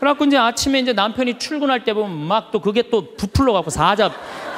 그래갖고 이제 아침에 이제 남편이 출근할 때 보면 막 또 그게 또 부풀러 갖고 사자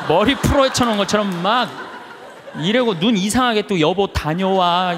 머리 풀어 헤쳐놓은 것처럼 막 이래고 눈 이상하게 또 여보 다녀와.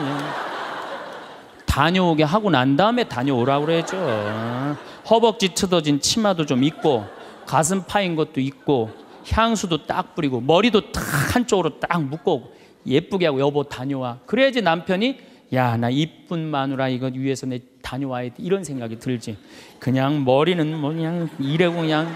다녀오게 하고 난 다음에 다녀오라고 그러죠. 허벅지 트어진 치마도 좀 입고 가슴 파인 것도 입고 향수도 딱 뿌리고 머리도 딱 한쪽으로 딱 묶고 예쁘게 하고 여보 다녀와. 그래야지 남편이 야 나 이쁜 마누라 이거 위해서 내 다녀와야 돼 이런 생각이 들지. 그냥 머리는 뭐 그냥 이래고 그냥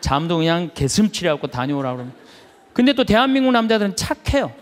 잠도 그냥 개슴치레갖고 다녀오라 그러면. 근데 또 대한민국 남자들은 착해요.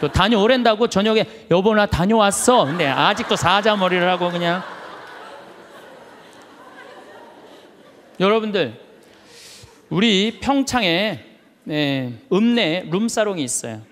또 다녀오랜다고 저녁에 여보 나 다녀왔어. 근데 아직도 사자 머리를 하고 그냥 여러분들 우리 평창에 네, 읍내 룸사롱이 있어요.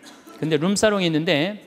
근데 룸사롱이 있는데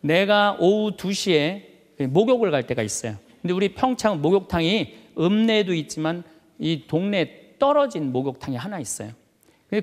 내가 오후 2시에 목욕을 갈 때가 있어요. 근데 우리 평창 목욕탕이 읍내도 있지만 이 동네 떨어진 목욕탕이 하나 있어요.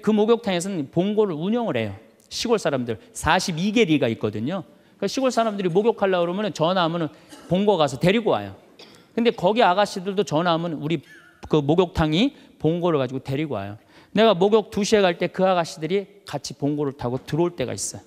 그 목욕탕에서는 봉고를 운영을 해요. 시골 사람들 42개 리가 있거든요. 그러니까 시골 사람들이 목욕하려고 그러면 전화하면 봉고 가서 데리고 와요. 근데 거기 아가씨들도 전화하면 우리 그 목욕탕이 봉고를 가지고 데리고 와요. 내가 목욕 2시에 갈 때 그 아가씨들이 같이 봉고를 타고 들어올 때가 있어요.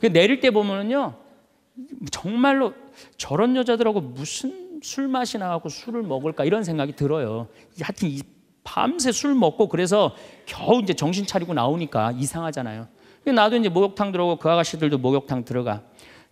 그 내릴 때 보면은요. 정말로 저런 여자들하고 무슨 술 맛이 나갖고 술을 먹을까 이런 생각이 들어요. 하여튼 밤새 술 먹고 그래서 겨우 이제 정신 차리고 나오니까 이상하잖아요. 나도 이제 목욕탕 들어오고 그 아가씨들도 목욕탕 들어가.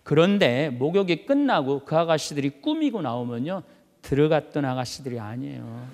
그런데 목욕이 끝나고 그 아가씨들이 꾸미고 나오면요. 들어갔던 아가씨들이 아니에요.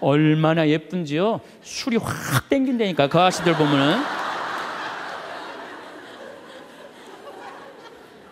얼마나 예쁜지요. 술이 확 땡긴다니까 그 아가씨들 보면은.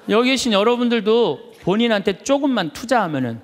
여기 계신 여러분들도 본인한테 조금만 투자하면은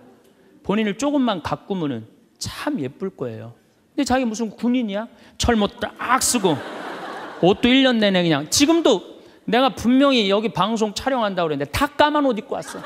본인을 조금만 가꾸면은 참 예쁠 거예요. 근데 자기 무슨 군인이야? 철모 딱 쓰고 옷도 1년 내내 그냥 지금도 내가 분명히 여기 방송 촬영한다고 그랬는데 다 까만 옷 입고 왔어.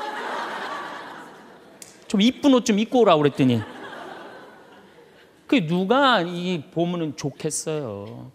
좀 이쁜 옷 좀 입고 오라고 그랬더니 그 누가 이 보면은 좋겠어요.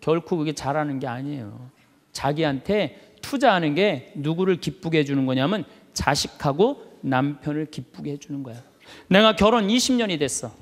결코 그게 잘하는 게 아니에요. 자기한테 투자하는 게 누구를 기쁘게 해주는 거냐면 자식하고 남편을 기쁘게 해주는 거야. 내가 결혼 20년이 됐어.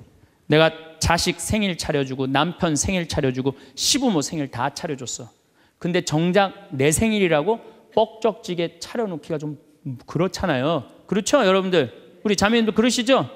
내가 자식 생일 차려주고 남편 생일 차려주고 시부모 생일 다 차려줬어. 근데 정작 내 생일이라고 뻑적지게 차려놓기가 좀 그렇잖아요. 그렇죠, 여러분들? 우리 자매님도 그러시죠?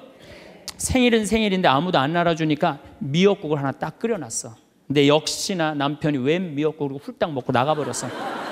생일은 생일인데 아무도 안 알아주니까 미역국을 하나 딱 끓여놨어. 근데 역시나 남편이 웬 미역국을 훌딱 먹고 나가버렸어.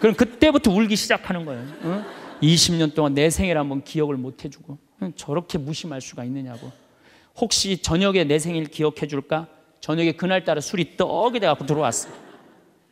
그럼 그때부터 울기 시작하는 거예요. 응? 20년 동안 내 생일 한번 기억을 못 해주고 저렇게 무심할 수가 있느냐고. 혹시 저녁에 내 생일 기억해 줄까? 저녁에 그날따라 술이 떡이 돼갖고 들어왔어.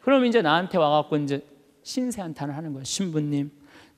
그럼 이제 나한테 와갖고 이제 신세 한탄을 하는 거야. 신부님,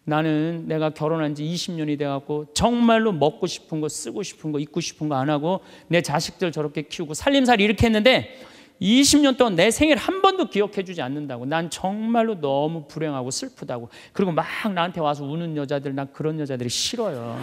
나는 내가 결혼한 지 20년이 돼갖고 정말로 먹고 싶은 거, 쓰고 싶은 거, 입고 싶은 거 안 하고 내 자식들 저렇게 키우고 살림살이 이렇게 했는데 20년 동안 내 생일 한 번도 기억해 주지 않는다고. 난 정말로 너무 불행하고 슬프다고. 그리고 막 나한테 와서 우는 여자들, 난 그런 여자들이 싫어요.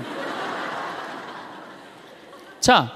자,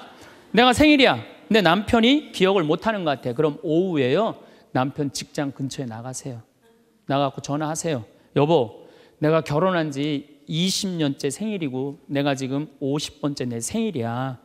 내가 생일이야. 내 남편이 기억을 못 하는 것 같아. 그럼 오후에요. 남편 직장 근처에 나가세요. 나가고 전화하세요. 여보, 내가 결혼한 지 20년째 생일이고 내가 지금 50번째 내 생일이야.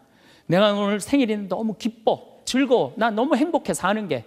내가 오늘 생일이 너무 기뻐. 즐거워. 나 너무 행복해 사는 게.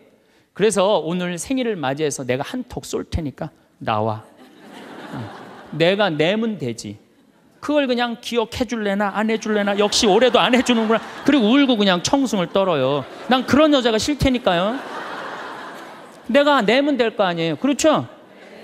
그래서 오늘 생일을 맞이해서 내가 한턱 쏠 테니까 나와. 내가 내면 되지. 그걸 그냥 기억해 줄래나 안 해 줄래나 역시 올해도 안 해주는구나 그리고 울고 그냥 청승을 떨어요 난 그런 여자가 싫다니까요 내가 내면 될 거 아니에요 그렇죠?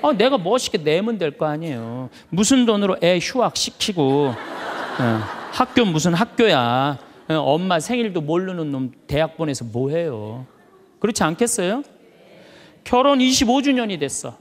아, 내가 멋있게 내면 될 거 아니에요 무슨 돈으로 애 휴학 시키고 어, 학교 무슨 학교야 어, 엄마 생일도 모르는 놈 대학 보내서 뭐 해요? 그렇지 않겠어요? 결혼 25주년이 됐어.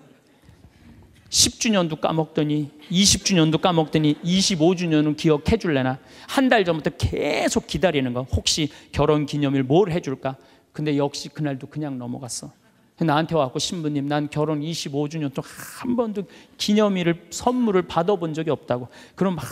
10주년도 까먹더니 20주년도 까먹더니 25주년은 기억해 줄래나? 한 달 전부터 계속 기다리는 거. 혹시 결혼 기념일 뭘 해줄까? 근데 역시 그날도 그냥 넘어갔어. 나한테 와갖고 신부님 난 결혼 25주년 동안 한 번도 기념일을 선물을 받아본 적이 없다고. 그럼 막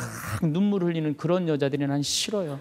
눈물 흘리는 그런 여자들이 난 싫어요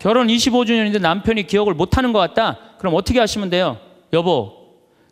결혼 25주년인데 남편이 기억을 못하는 것 같다 그럼 어떻게 하시면 돼요 여보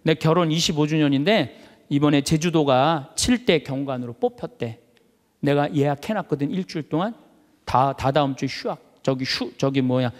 내 결혼 25주년인데 이번에 제주도가 7대 경관으로 뽑혔대. 내가 예약해놨거든 일주일 동안 다, 다 다음 주 휴학 저기 휴 저기 뭐야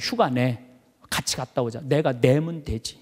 휴가 내 같이 갔다 오자. 내가 내면 되지.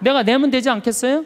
내가 내면 되지 않겠어요?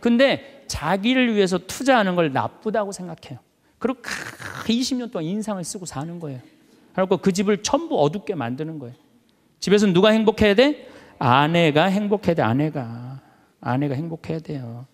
근데 자기를 위해서 투자하는 걸 나쁘다고 생각해요. 그리고 20년 동안 인상을 쓰고 사는 거예요. 그리고 그 집을 전부 어둡게 만드는 거예요. 집에서 누가 행복해야 돼? 아내가 행복해야 돼, 아내가. 아내가 행복해야 돼요.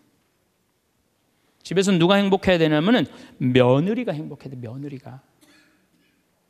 집에서 누가 행복해야 되냐면은 며느리가 행복해야 돼, 며느리가.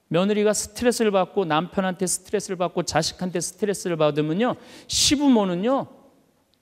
며느리가 스트레스를 받고 남편한테 스트레스를 받고 자식한테 스트레스를 받으면요. 시부모는요.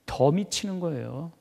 더 미치는 거예요.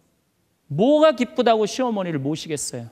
뭐가 기쁘다고 시어머니를 모시겠어요.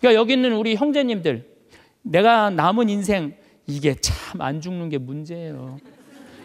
그러니까 여기 있는 우리 형제님들 내가 남은 인생 이게 참 안 죽는 게 문제예요.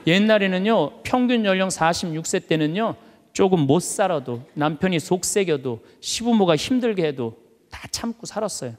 옛날에는요. 평균 연령 46세 때는요. 조금 못 살아도 남편이 속색여도 시부모가 힘들게 해도 다 참고 살았어요.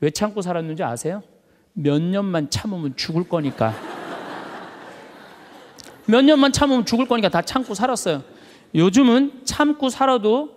왜 참고 살았는지 아세요? 몇 년만 참으면 죽을 거니까. 몇 년만 참으면 죽을 거니까 다 참고 살았어요. 요즘은 참고 살아도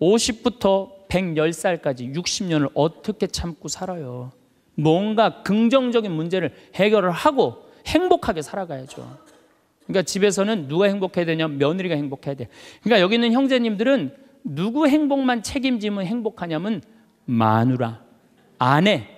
50부터 110살까지 60년을 어떻게 참고 살아요? 뭔가 긍정적인 문제를 해결을 하고 행복하게 살아가야죠. 그러니까 집에서는 누가 행복해야 되냐? 며느리가 행복해야 돼. 그러니까 여기 있는 형제님들은 누구 행복만 책임지면 행복하냐면 마누라, 아내,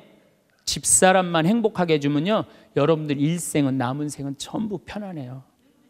집사람만 행복하게 해주면요. 여러분들 일생은 남은 생은 전부 편안해요.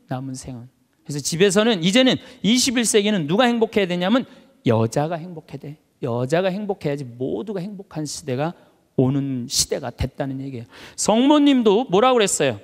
남은 생은. 그래서 집에서는 이제는 21세기는 누가 행복해야 되냐면 여자가 행복해야 돼. 여자가 행복해야지 모두가 행복한 시대가 오는 시대가 됐다는 얘기예요. 성모님도 뭐라고 그랬어요?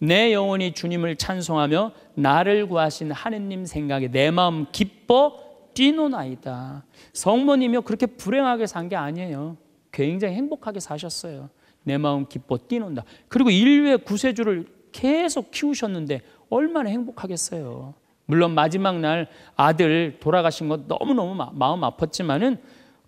내 영혼이 주님을 찬송하며 나를 구하신 하느님 생각에 내 마음 기뻐 뛰노나이다. 성모님이요 그렇게 불행하게 산 게 아니에요. 굉장히 행복하게 사셨어요. 내 마음 기뻐 뛰논다. 그리고 인류의 구세주를 계속 키우셨는데 얼마나 행복하겠어요. 물론 마지막 날 아들 돌아가신 것 너무너무 마음 아팠지만은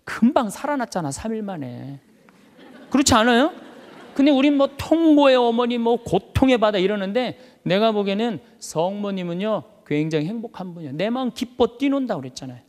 금방 살아났잖아, 3일 만에. 그렇지 않아요? 근데 우린 뭐 통고의 어머니 뭐 고통의 바다 이러는데 내가 보기에는 성모님은요 굉장히 행복한 분이에요. 내 마음 기뻐 뛰논다 그랬잖아요.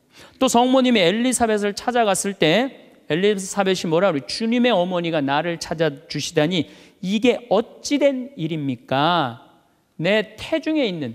또 성모님이 엘리사벳을 찾아갔을 때 엘리사벳이 뭐라 그래? 주님의 어머니가 나를 찾아주시다니 이게 어찌된 일입니까? 내 태중에 있는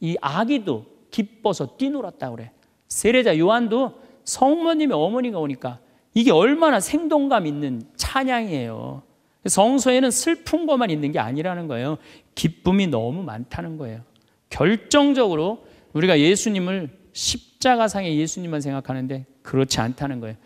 이 아기도 기뻐서 뛰놀았다 그래. 세례자 요한도 성모님의 어머니가 오니까 이게 얼마나 생동감 있는 찬양이에요. 성서에는 슬픈 것만 있는 게 아니라는 거예요. 기쁨이 너무 많다는 거예요. 결정적으로 우리가 예수님을 십자가상의 예수님만 생각하는데 그렇지 않다는 거예요.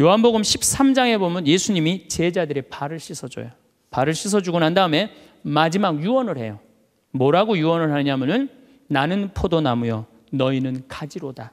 요한복음 13장에 보면 예수님이 제자들의 발을 씻어줘요. 발을 씻어주고 난 다음에 마지막 유언을 해요. 뭐라고 유언을 하냐면은 나는 포도나무요, 너희는 가지로다.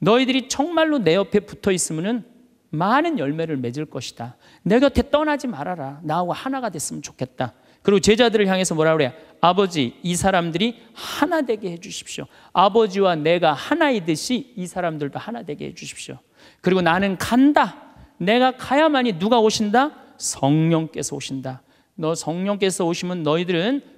너희들이 정말로 내 옆에 붙어 있으면은 많은 열매를 맺을 것이다. 내 곁에 떠나지 말아라. 나하고 하나가 됐으면 좋겠다. 그리고 제자들을 향해서 뭐라 그래요? 아버지, 이 사람들이 하나 되게 해 주십시오. 아버지와 내가 하나이듯이 이 사람들도 하나 되게 해 주십시오. 그리고 나는 간다. 내가 가야만이 누가 오신다? 성령께서 오신다. 너 성령께서 오시면 너희들은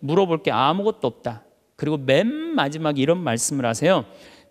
물어볼 게 아무것도 없다. 그리고 맨 마지막 이런 말씀을 하세요.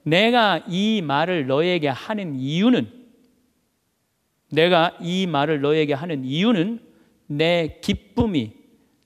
내가 이 말을 너에게 하는 이유는 내가 이 말을 너에게 하는 이유는 내 기쁨이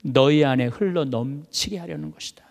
너희 안에 흘러 넘치게 하려는 것이다.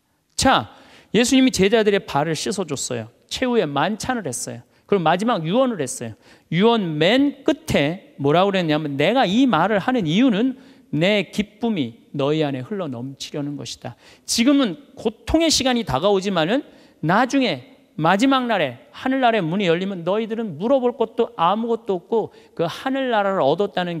자, 예수님이 제자들의 발을 씻어줬어요. 최후의 만찬을 했어요. 그리고 마지막 유언을 했어요. 유언 맨 끝에 뭐라고 그랬냐면 내가 이 말을 하는 이유는 내 기쁨이 너희 안에 흘러 넘치려는 것이다. 지금은 고통의 시간이 다가오지만은 나중에 마지막 날에 하늘나라의 문이 열리면 너희들은 물어볼 것도 아무것도 없고 그 하늘나라를 얻었다는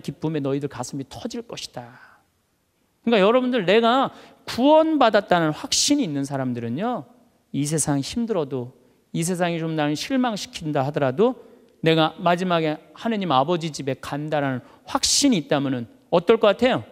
기쁨에 너희들 가슴이 터질 것이다. 그러니까 여러분들 내가 구원받았다는 확신이 있는 사람들은요. 이 세상 힘들어도 이 세상이 좀 나를 실망시킨다 하더라도 내가 마지막에 하느님 아버지 집에 간다라는 확신이 있다면 어떨 것 같아요?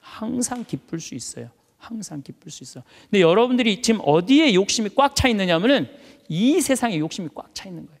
항상 기쁠 수 있어요. 항상 기쁠 수 있어. 근데 여러분들이 지금 어디에 욕심이 꽉 차 있느냐면은 이 세상에 욕심이 꽉 차 있는 거예요.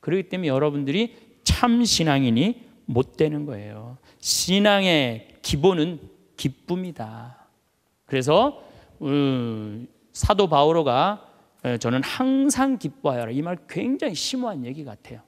그렇기 때문에 여러분들이 참 신앙인이 못 되는 거예요. 신앙의 기본은 기쁨이다. 그래서 음, 사도 바오로가 저는 항상 기뻐하여라 이 말 굉장히 심오한 얘기 같아요.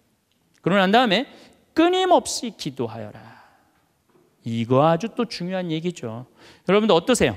그러고 난 다음에 끊임없이 기도하여라. 이거 아주 또 중요한 얘기죠. 여러분들 어떠세요?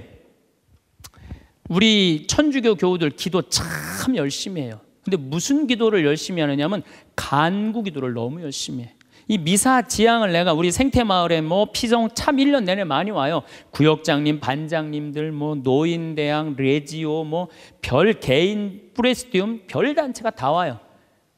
우리 천주교 교우들 기도 참 열심히 해요. 근데 무슨 기도를 열심히 하느냐면 간구 기도를 너무 열심히 해. 이 미사 지향을 내가 우리 생태마을에 뭐 피정 참 1년 내내 많이 와요. 구역장님, 반장님들, 뭐 노인대학, 레지오, 뭐 별 개인 프레시디움 별 단체가 다 와요.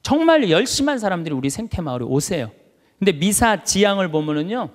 정말 열심한 사람들이 우리 생태마을에 오세요. 근데 미사 지향을 보면은요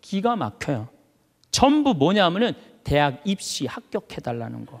기가 막혀요. 전부 뭐냐면은 대학 입시 합격해 달라는 거.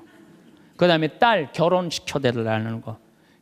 그 다음에 딸 결혼시켜 달라는 거.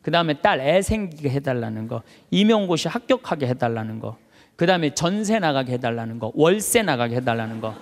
그 다음에 딸 애 생기게 해 달라는 거. 임용고시 합격하게 해 달라는 거. 그 다음에 전세 나가게 해 달라는 거. 월세 나가게 해 달라는 거.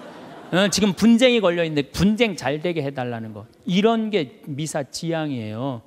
어, 지금 분쟁이 걸려 있는데 분쟁 잘 되게 해 달라는 거. 이런 게 미사 지향이에요.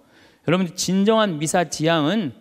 여러분 진정한 미사 지향은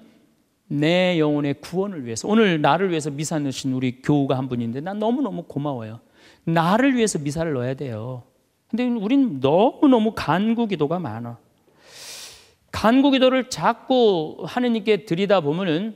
내 영혼의 구원을 위해서 오늘 나를 위해서 미사 넣으신 우리 교우가 한 분인데 난 너무너무 고마워요. 나를 위해서 미사를 넣어야 돼요. 근데 우린 너무너무 간구 기도가 많아. 간구 기도를 자꾸 하느님께 드리다 보면은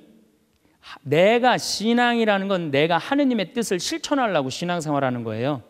내가 신앙이라는 건 내가 하느님의 뜻을 실천하려고 신앙생활하는 거예요.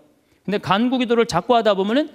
근데 간구 기도를 자꾸 하다 보면은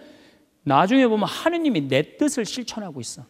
나중에 보면 하느님이 내 뜻을 실천하고 있어.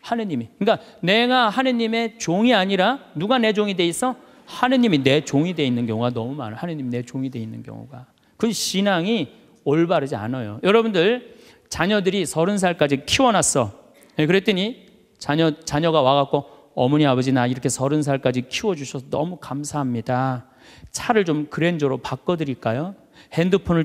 하느님이. 그러니까 내가 하느님의 종이 아니라 누가 내 종이 돼 있어? 하느님이 내 종이 돼 있는 경우가 너무 많아. 하느님 내 종이 돼 있는 경우가. 그 신앙이 올바르지 않아요. 여러분들 자녀들이 서른 살까지 키워놨어. 네, 그랬더니 자녀 자녀가 와갖고 어머니 아버지 나 이렇게 서른 살까지 키워주셔서 너무 감사합니다. 차를 좀 그랜저로 바꿔드릴까요? 핸드폰을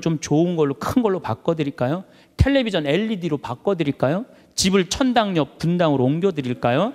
좀 좋은 걸로 큰 걸로 바꿔드릴까요? 텔레비전 LED로 바꿔드릴까요? 집을 천당역 분당으로 옮겨드릴까요?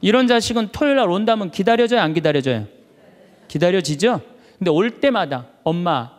이런 자식은 토요일 날 온다면 기다려져요, 안 기다려져요? 기다려지죠? 근데 올 때마다 엄마,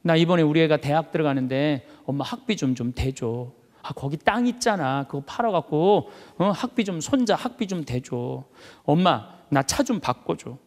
나 이번에 우리 애가 대학 들어가는데 엄마 학비 좀 좀 대줘. 아, 거기 땅 있잖아. 그거 팔아갖고 어, 학비 좀 손자 학비 좀 대줘. 엄마, 나 차 좀 바꿔줘.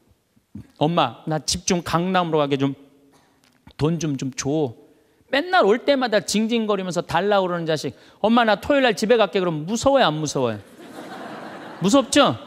엄마, 나 집 좀 강남으로 가게 좀 돈 좀 좀 줘. 맨날 올 때마다 징징거리면서 달라고 그러는 자식. 엄마 나 토요일 날 집에 갈게 그러면 무서워요 안 무서워요? 무섭죠?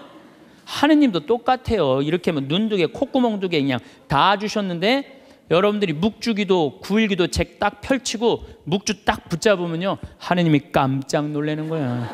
하느님도 똑같아요. 이렇게 하면 눈 두 개, 콧구멍 두 개 그냥 다 주셨는데 여러분들이 묵주기도 구일기도 책 딱 펼치고 묵주 딱 붙잡으면요 하느님이 깜짝 놀라는 거야.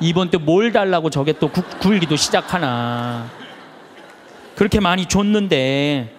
이번 때 뭘 달라고 저게 또 구, 구일기도 시작하나. 그렇게 많이 줬는데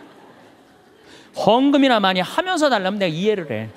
헌금이나 많이 하면서 달라면 내가 이해를 해.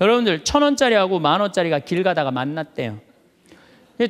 여러분들 천 원짜리하고 만 원짜리가 길 가다가 만났대요.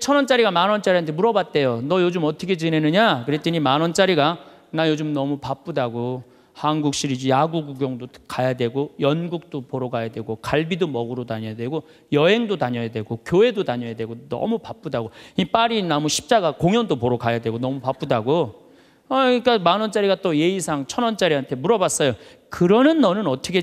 천 원짜리가 만 원짜리한테 물어봤대요. 너 요즘 어떻게 지내느냐? 그랬더니 만 원짜리가 나 요즘 너무 바쁘다고 한국 시리즈 야구 구경도 가야 되고 연극도 보러 가야 되고 갈비도 먹으러 다녀야 되고 여행도 다녀야 되고 교회도 다녀야 되고 너무 바쁘다고 이 파리 나무 십자가 공연도 보러 가야 되고 너무 바쁘다고 어, 그러니까 만 원짜리가 또 예의상 천 원짜리한테 물어봤어요. 그러는 너는 어떻게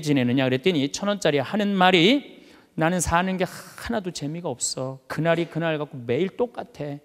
지내느냐 그랬더니 천 원짜리 하는 말이 나는 사는 게 하나도 재미가 없어. 그날이 그날 같고 매일 똑같아.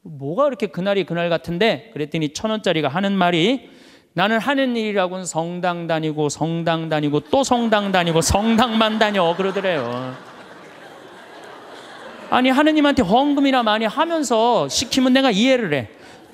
뭐가 그렇게 그날이 그날 같은데? 그랬더니 천 원짜리가 하는 말이 나는 하는 일이라고는 성당 다니고 성당 다니고 또 성당 다니고 성당만 다녀 그러더래요. 아니 하느님한테 헌금이나 많이 하면서 시키면 내가 이해를 해.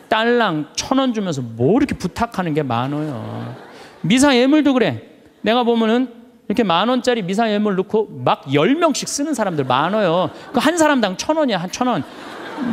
딸랑 천 원 주면서 뭐 이렇게 부탁하는 게 많아요. 미사 예물도 그래. 내가 보면은 이렇게 만 원짜리 미사 예물 넣고 막 열명씩 쓰는 사람들 많아요. 그 한 사람당 천 원이야, 한 천 원.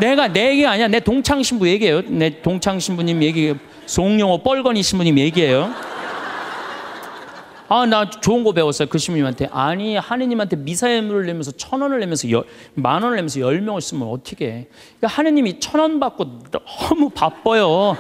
내가 내 얘기가 아니야. 내 동창 신부 얘기예요. 내 동창 신부님 얘기, 송영호 뻘건이 신부님 얘기예요. 아, 나 좋은 거 배웠어요. 그 신부님한테. 아니, 하느님한테 미사예물을 내면서 천 원을 내면서 여, 만 원을 내면서 열 명을 쓰면 어떻게 해. 그러니까 하느님이 천 원 받고 너무 바빠요.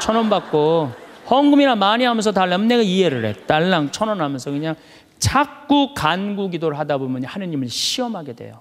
천 원 받고. 헌금이나 많이 하면서 달라면 내가 이해를 해. 딸랑 천 원 하면서 그냥 자꾸 간구 기도를 하다 보면 하느님을 시험하게 돼요.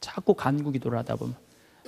자꾸 간구 기도를 하다 보면.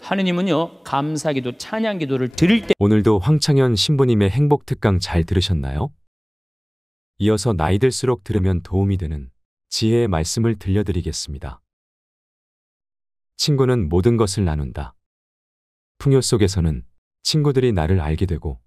하느님은요, 감사 기도, 찬양 기도를 드릴 때 오늘도 황창현 신부님의 행복 특강 잘 들으셨나요? 이어서 나이 들수록 들으면 도움이 되는 지혜의 말씀을 들려드리겠습니다. 친구는 모든 것을 나눈다. 풍요 속에서는 친구들이 나를 알게 되고,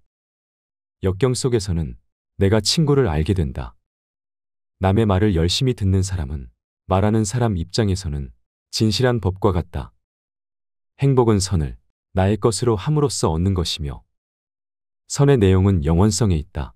역경 속에서는 내가 친구를 알게 된다. 남의 말을 열심히 듣는 사람은 말하는 사람 입장에서는 진실한 법과 같다. 행복은 선을 나의 것으로 함으로써 얻는 것이며, 선의 내용은 영원성에 있다.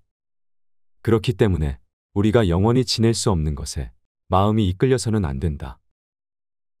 그렇기 때문에 우리가 영원히 지낼 수 없는 것에 마음이 이끌려서는 안 된다.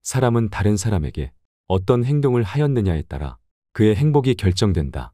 사람은 다른 사람에게 어떤 행동을 하였느냐에 따라 그의 행복이 결정된다.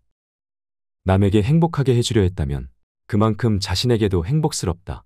남에게 행복하게 해주려 했다면 그만큼 자신에게도 행복스럽다.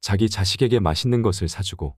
자기 자식에게 맛있는 것을 사주고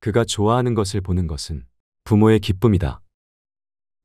그가 좋아하는 것을 보는 것은 부모의 기쁨이다.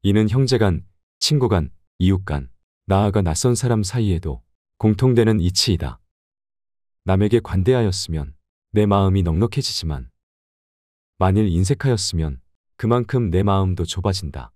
이는 형제간, 친구간, 이웃간, 나아가 낯선 사람 사이에도 공통되는 이치이다. 남에게 관대하였으면 내 마음이 넉넉해지지만 만일 인색하였으면 그만큼 내 마음도 좁아진다.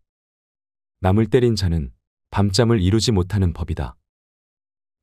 남을 때린 자는 밤잠을 이루지 못하는 법이다.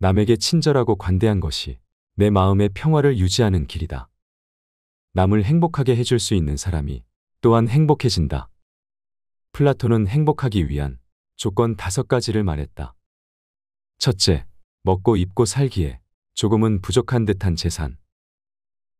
남에게 친절하고 관대한 것이 내 마음의 평화를 유지하는 길이다. 남을 행복하게 해줄 수 있는 사람이 또한 행복해진다. 플라톤은 행복하기 위한 조건 다섯 가지를 말했다. 첫째, 먹고 입고 살기에 조금은 부족한 듯한 재산.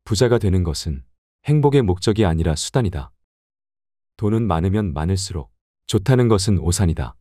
부자가 되는 것은 행복의 목적이 아니라 수단이다. 돈은 많으면 많을수록 좋다는 것은 오산이다.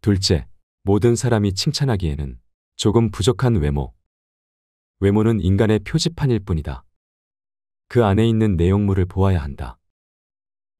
둘째, 모든 사람이 칭찬하기에는 조금 부족한 외모. 외모는 인간의 표지판일 뿐이다. 그 안에 있는 내용물을 보아야 한다.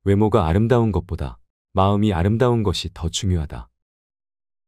외모가 아름다운 것보다 마음이 아름다운 것이 더 중요하다.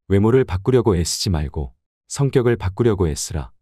외모를 바꾸려고 애쓰지 말고 성격을 바꾸려고 애쓰라.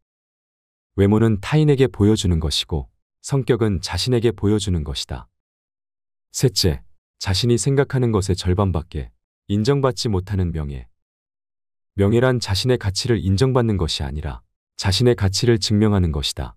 외모는 타인에게 보여주는 것이고 성격은 자신에게 보여주는 것이다. 셋째, 자신이 생각하는 것의 절반밖에 인정받지 못하는 명예. 명예란 자신의 가치를 인정받는 것이 아니라 자신의 가치를 증명하는 것이다.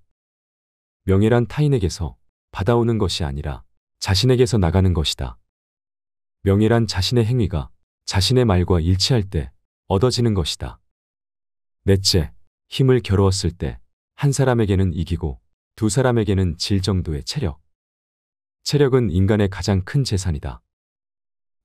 명예란 타인에게서 받아오는 것이 아니라 자신에게서 나가는 것이다. 명예란 자신의 행위가 자신의 말과 일치할 때 얻어지는 것이다. 넷째, 힘을 겨루었을 때 한 사람에게는 이기고 두 사람에게는 질 정도의 체력. 체력은 인간의 가장 큰 재산이다.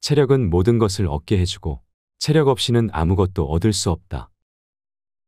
체력은 모든 것을 얻게 해주고 체력 없이는 아무것도 얻을 수 없다.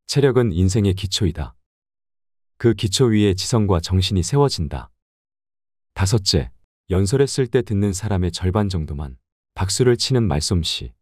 체력은 인생의 기초이다. 그 기초 위에 지성과 정신이 세워진다. 다섯째, 연설했을 때 듣는 사람의 절반 정도만 박수를 치는 말솜씨.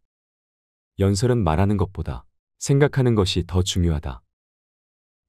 연설은 말하는 것보다 생각하는 것이 더 중요하다.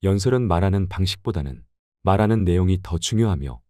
연설은 말하는 방식보다는 말하는 내용이 더 중요하며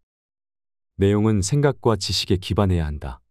내용은 생각과 지식에 기반해야 한다.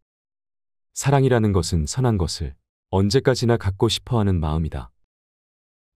사랑이라는 것은 선한 것을 언제까지나 갖고 싶어 하는 마음이다.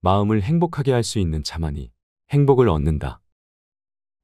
마음을 행복하게 할 수 있는 자만이 행복을 얻는다.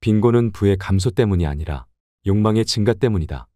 빈곤은 부의 감소 때문이 아니라 욕망의 증가 때문이다.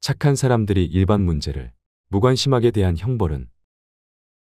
착한 사람들이 일반 문제를 무관심하게 대한 형벌은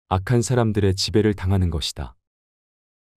악한 사람들의 지배를 당하는 것이다.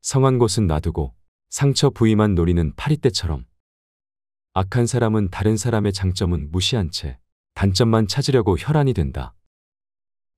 성한 곳은 놔두고 상처 부위만 노리는 파리떼처럼 악한 사람은 다른 사람의 장점은 무시한 채 단점만 찾으려고 혈안이 된다.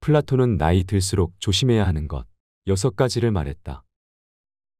플라톤은 나이 들수록 조심해야 하는 것 여섯 가지를 말했다.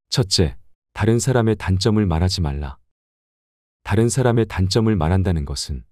첫째, 다른 사람의 단점을 말하지 말라. 다른 사람의 단점을 말한다는 것은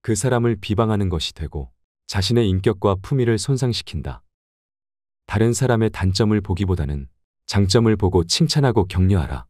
그 사람을 비방하는 것이 되고 자신의 인격과 품위를 손상시킨다. 다른 사람의 단점을 보기보다는 장점을 보고 칭찬하고 격려하라.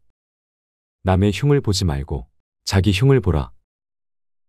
남의 흉을 보지 말고 자기 흉을 보라.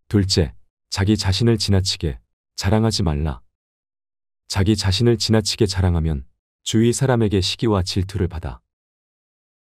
둘째, 자기 자신을 지나치게 자랑하지 말라. 자기 자신을 지나치게 자랑하면 주위 사람에게 시기와 질투를 받아.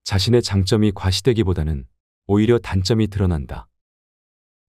자신의 장점이 과시되기보다는 오히려 단점이 드러난다.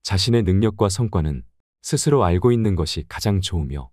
자신의 능력과 성과는 스스로 알고 있는 것이 가장 좋으며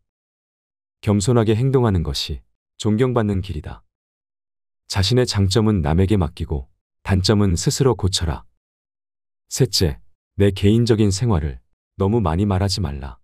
겸손하게 행동하는 것이 존경받는 길이다. 자신의 장점은 남에게 맡기고 단점은 스스로 고쳐라. 셋째, 내 개인적인 생활을 너무 많이 말하지 말라.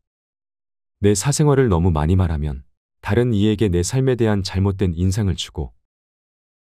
내 사생활을 너무 많이 말하면 다른 이에게 내 삶에 대한 잘못된 인상을 주고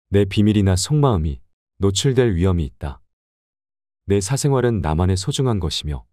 내 비밀이나 속마음이 노출될 위험이 있다. 내 사생활은 나만의 소중한 것이며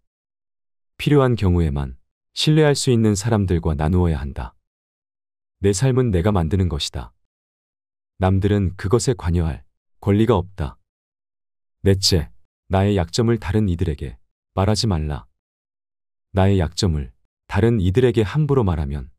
필요한 경우에만 신뢰할 수 있는 사람들과 나누어야 한다. 내 삶은 내가 만드는 것이다. 남들은 그것에 관여할 권리가 없다. 넷째, 나의 약점을 다른 이들에게 말하지 말라. 나의 약점을 다른 이들에게 함부로 말하면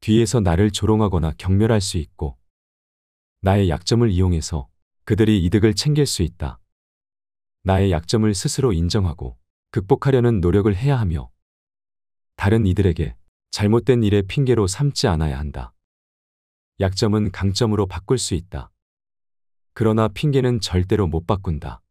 뒤에서 나를 조롱하거나 경멸할 수 있고 나의 약점을 이용해서 그들이 이득을 챙길 수 있다. 나의 약점을 스스로 인정하고 극복하려는 노력을 해야 하며 다른 이들에게 잘못된 일의 핑계로 삼지 않아야 한다. 약점은 강점으로 바꿀 수 있다. 그러나 핑계는 절대로 못 바꾼다.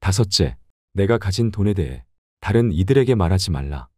다섯째, 내가 가진 돈에 대해 다른 이들에게 말하지 말라.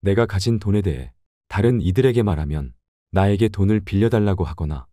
내가 가진 돈에 대해 다른 이들에게 말하면 나에게 돈을 빌려달라고 하거나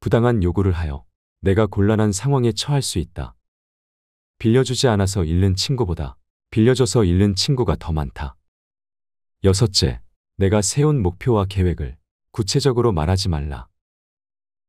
부당한 요구를 하여 내가 곤란한 상황에 처할 수 있다. 빌려주지 않아서 잃는 친구보다 빌려줘서 잃는 친구가 더 많다. 여섯째, 내가 세운 목표와 계획을 구체적으로 말하지 말라.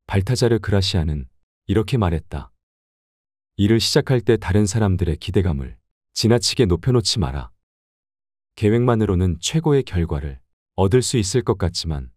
발타자르 그라시아는 이렇게 말했다. 일을 시작할 때 다른 사람들의 기대감을 지나치게 높여놓지 마라. 계획만으로는 최고의 결과를 얻을 수 있을 것 같지만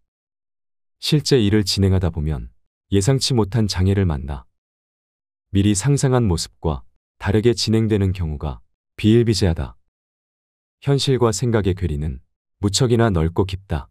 실제 일을 진행하다 보면 예상치 못한 장애를 만나 미리 상상한 모습과 다르게 진행되는 경우가 비일비재하다. 현실과 생각의 괴리는 무척이나 넓고 깊다.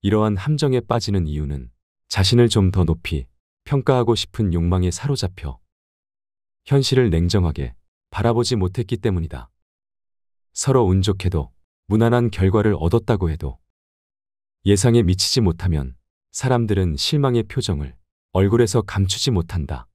이러한 함정에 빠지는 이유는 자신을 좀 더 높이 평가하고 싶은 욕망에 사로잡혀 현실을 냉정하게 바라보지 못했기 때문이다. 서로 운 좋게도 무난한 결과를 얻었다고 해도 예상에 미치지 못하면 사람들은 실망의 표정을 얼굴에서 감추지 못한다.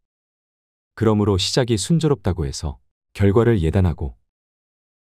그러므로 시작이 순조롭다고 해서 결과를 예단하고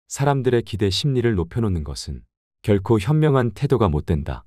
사람들의 기대 심리를 높여놓는 것은 결코 현명한 태도가 못 된다.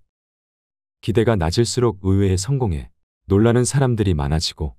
기대가 낮을수록 의외의 성공에 놀라는 사람들이 많아지고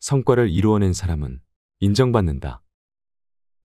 성과를 이루어낸 사람은 인정받는다.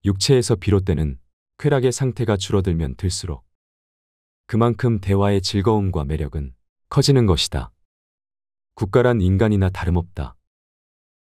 육체에서 비롯되는 쾌락의 상태가 줄어들면 들수록 그만큼 대화의 즐거움과 매력은 커지는 것이다. 국가란 인간이나 다름없다.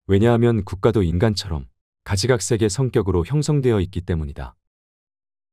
왜냐하면 국가도 인간처럼 가지각색의 성격으로 형성되어 있기 때문이다.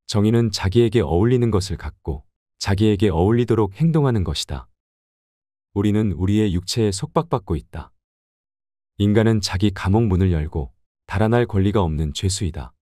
정의는 자기에게 어울리는 것을 갖고 자기에게 어울리도록 행동하는 것이다. 우리는 우리의 육체에 속박받고 있다. 인간은 자기 감옥 문을 열고 달아날 권리가 없는 죄수이다.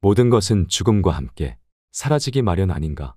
모든 것은 죽음과 함께 사라지기 마련 아닌가.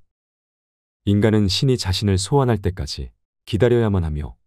인간은 신이 자신을 소환할 때까지 기다려야만 하며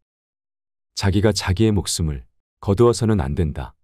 자기가 자기의 목숨을 거두어서는 안 된다.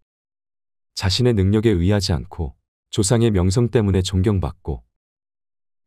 자신의 능력에 의하지 않고 조상의 명성 때문에 존경받고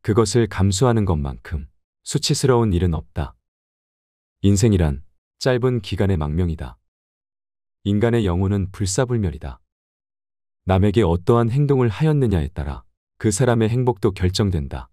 그것을 감수하는 것만큼 수치스러운 일은 없다. 인생이란 짧은 기간의 망명이다. 인간의 영혼은 불사불멸이다. 남에게 어떠한 행동을 하였느냐에 따라 그 사람의 행복도 결정된다.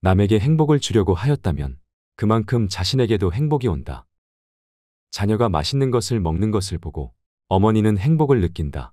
남에게 행복을 주려고 하였다면 그만큼 자신에게도 행복이 온다. 자녀가 맛있는 것을 먹는 것을 보고 어머니는 행복을 느낀다.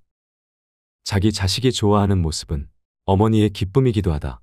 자기 자식이 좋아하는 모습은 어머니의 기쁨이기도 하다.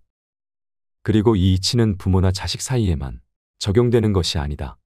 그리고 이 이치는 부모나 자식 사이에만 적용되는 것이 아니다.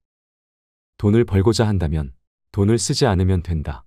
돈을 벌고자 한다면 돈을 쓰지 않으면 된다.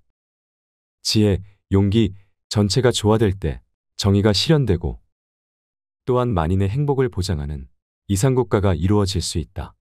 지혜, 용기, 전체가 조화될 때 정의가 실현되고 또한 만인의 행복을 보장하는 이상국가가 이루어질 수 있다.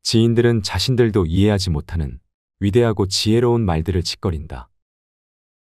지인들은 자신들도 이해하지 못하는 위대하고 지혜로운 말들을 짓거린다.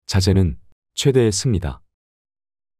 자제는 최대의 승리다.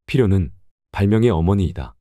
필요는 발명의 어머니이다.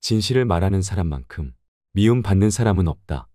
진실을 말하는 사람만큼 미움받는 사람은 없다.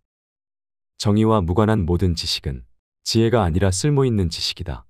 정의와 무관한 모든 지식은 지혜가 아니라 쓸모있는 지식이다.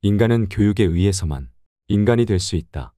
인간은 교육에 의해서만 인간이 될 수 있다.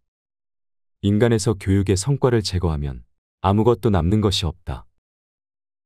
인간에서 교육의 성과를 제거하면 아무것도 남는 것이 없다.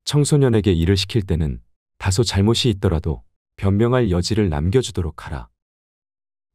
청소년에게 일을 시킬 때는 다소 잘못이 있더라도 변명할 여지를 남겨주도록 하라.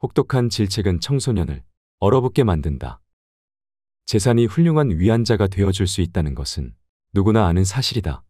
혹독한 질책은 청소년을 얼어붙게 만든다. 재산이 훌륭한 위안자가 되어줄 수 있다는 것은 누구나 아는 사실이다.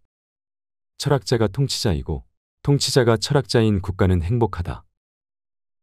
철학자가 통치자이고 통치자가 철학자인 국가는 행복하다.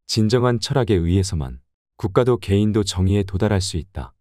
진정한 철학에 의해서만 국가도 개인도 정의에 도달할 수 있다.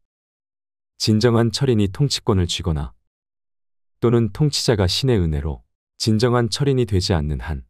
진정한 철인이 통치권을 쥐거나 또는 통치자가 신의 은혜로 진정한 철인이 되지 않는 한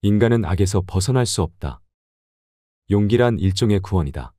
인간은 악에서 벗어날 수 없다. 용기란 일종의 구원이다.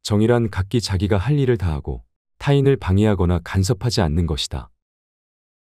정의란 각기 자기가 할 일을 다하고 타인을 방해하거나 간섭하지 않는 것이다.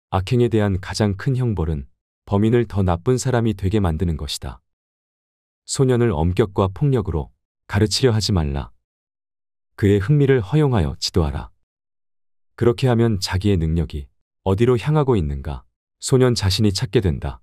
악행에 대한 가장 큰 형벌은 범인을 더 나쁜 사람이 되게 만드는 것이다. 소년을 엄격과 폭력으로 가르치려 하지 말라. 그의 흥미를 허용하여 지도하라. 그렇게 하면 자기의 능력이 어디로 향하고 있는가 소년 자신이 찾게 된다.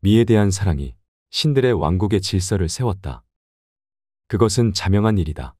미에 대한 사랑이 신들의 왕국의 질서를 세웠다. 그것은 자명한 일이다.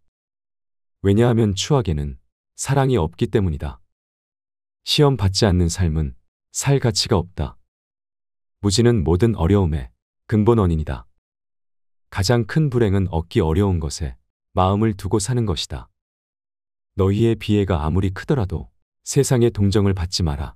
왜냐하면 추악에는 사랑이 없기 때문이다. 시험 받지 않는 삶은 살 가치가 없다. 무지는 모든 어려움의 근본 원인이다. 가장 큰 불행은 얻기 어려운 것에 마음을 두고 사는 것이다. 너희의 비애가 아무리 크더라도 세상의 동정을 받지 마라.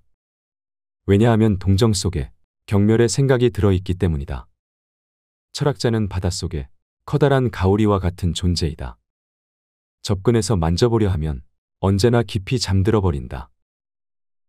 왜냐하면 동정 속에 경멸의 생각이 들어있기 때문이다. 철학자는 바닷속에 커다란 가오리와 같은 존재이다. 접근해서 만져보려 하면 언제나 깊이 잠들어 버린다.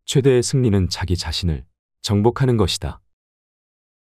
최대의 승리는 자기 자신을 정복하는 것이다.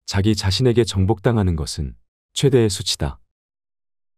자기 자신에게 정복당하는 것은 최대의 수치다.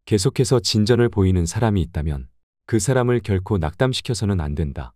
계속해서 진전을 보이는 사람이 있다면 그 사람을 결코 낙담시켜서는 안 된다.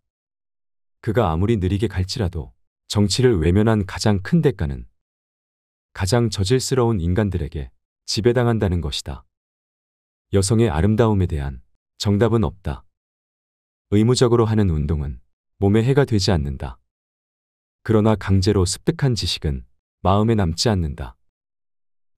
그가 아무리 느리게 갈지라도 정치를 외면한 가장 큰 대가는 가장 저질스러운 인간들에게 지배당한다는 것이다. 여성의 아름다움에 대한 정답은 없다. 의무적으로 하는 운동은 몸에 해가 되지 않는다. 그러나 강제로 습득한 지식은 마음에 남지 않는다.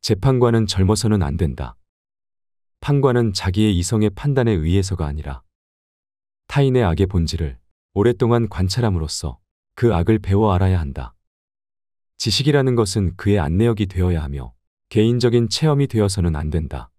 재판관은 젊어서는 안 된다. 판관은 자기의 이성의 판단에 의해서가 아니라 타인의 악의 본질을 오랫동안 관찰함으로써 그 악을 배워 알아야 한다. 지식이라는 것은 그의 안내역이 되어야 하며 개인적인 체험이 되어서는 안 된다.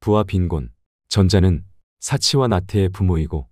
부와 빈곤, 전자는 사치와 나태의 부모이고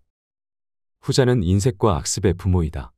후자는 인색과 악습의 부모이다.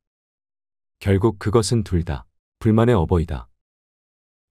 결국 그것은 둘 다 불만의 어버이다.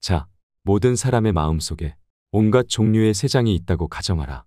자, 모든 사람의 마음 속에 온갖 종류의 새장이 있다고 가정하라.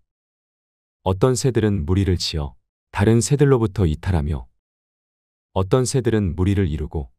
어떤 새들은 무리를 지어 다른 새들로부터 이탈하며 어떤 새들은 무리를 이루고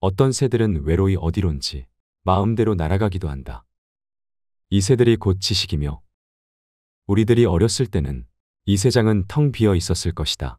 어떤 새들은 외로이 어디론지 마음대로 날아가기도 한다. 이 새들이 곧 지식이며 우리들이 어렸을 때는 이 새장은 텅 비어 있었을 것이다.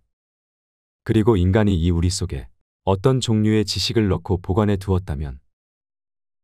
그리고 인간이 이 우리 속에 어떤 종류의 지식을 넣고 보관해 두었다면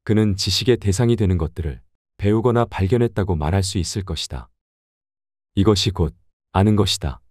그는 지식의 대상이 되는 것들을 배우거나 발견했다고 말할 수 있을 것이다. 이것이 곧 아는 것이다.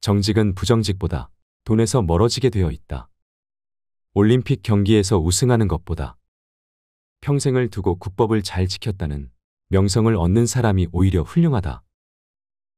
정직은 부정직보다 돈에서 멀어지게 되어 있다. 올림픽 경기에서 우승하는 것보다 평생을 두고 국법을 잘 지켰다는 명성을 얻는 사람이 오히려 훌륭하다.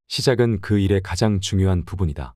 시작은 그 일의 가장 중요한 부분이다.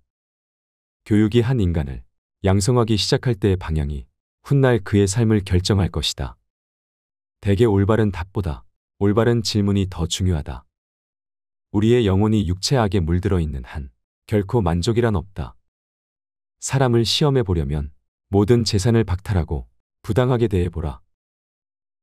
교육이 한 인간을 양성하기 시작할 때의 방향이 훗날 그의 삶을 결정할 것이다. 대개 올바른 답보다 올바른 질문이 더 중요하다. 우리의 영혼이 육체악에 물들어 있는 한 결코 만족이란 없다. 사람을 시험해 보려면 모든 재산을 박탈하고 부당하게 대해보라.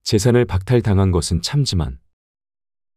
재산을 박탈당한 것은 참지만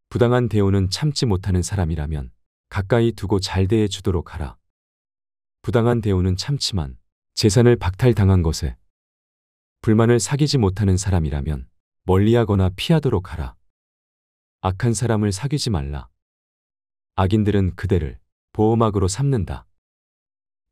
부당한 대우는 참지 못하는 사람이라면 가까이 두고 잘 대해 주도록 하라. 부당한 대우는 참지만 재산을 박탈당한 것에 불만을 사귀지 못하는 사람이라면 멀리하거나 피하도록 하라. 악한 사람을 사귀지 말라. 악인들은 그대를 보호막으로 삼는다.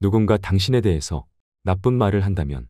누군가 당신에 대해서 나쁜 말을 한다면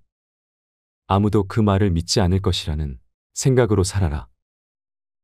아무도 그 말을 믿지 않을 것이라는 생각으로 살아라.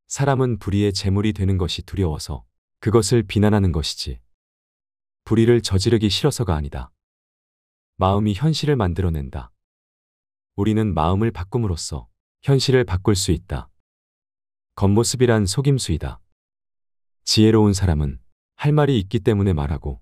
사람은 불의의 재물이 되는 것이 두려워서 그것을 비난하는 것이지. 불의를 저지르기 싫어서가 아니다. 마음이 현실을 만들어낸다. 우리는 마음을 바꿈으로써 현실을 바꿀 수 있다. 겉모습이란 속임수이다. 지혜로운 사람은 할 말이 있기 때문에 말하고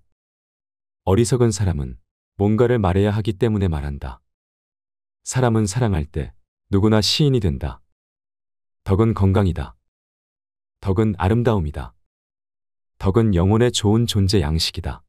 어리석은 사람은 뭔가를 말해야 하기 때문에 말한다. 사람은 사랑할 때 누구나 시인이 된다. 덕은 건강이다. 덕은 아름다움이다. 덕은 영혼의 좋은 존재 양식이다.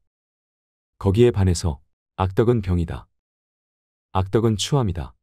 거기에 반해서 악덕은 병이다. 악덕은 추함이다.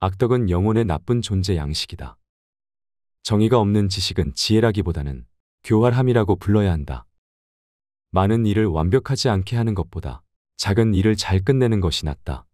악덕은 영혼의 나쁜 존재 양식이다. 정의가 없는 지식은 지혜라기보다는 교활함이라고 불러야 한다. 많은 일을 완벽하지 않게 하는 것보다 작은 일을 잘 끝내는 것이 낫다.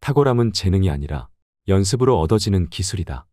탁월함은 재능이 아니라 연습으로 얻어지는 기술이다.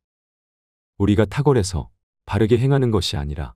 우리가 탁월해서 바르게 행하는 것이 아니라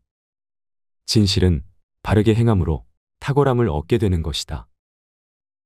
진실은 바르게 행함으로 탁월함을 얻게 되는 것이다.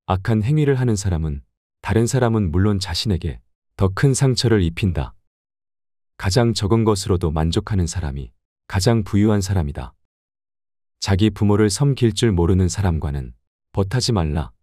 악한 행위를 하는 사람은 다른 사람은 물론 자신에게 더 큰 상처를 입힌다. 가장 적은 것으로도 만족하는 사람이 가장 부유한 사람이다. 자기 부모를 섬길 줄 모르는 사람과는 벗하지 말라.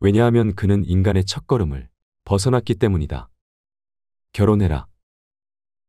왜냐하면 그는 인간의 첫걸음을 벗어났기 때문이다. 결혼해라.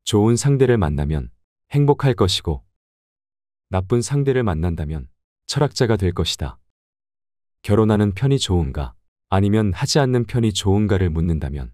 좋은 상대를 만나면 행복할 것이고, 나쁜 상대를 만난다면 철학자가 될 것이다. 결혼하는 편이 좋은가, 아니면 하지 않는 편이 좋은가를 묻는다면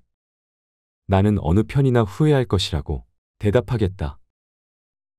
나는 어느 편이나 후회할 것이라고 대답하겠다.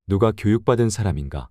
누가 교육받은 사람인가?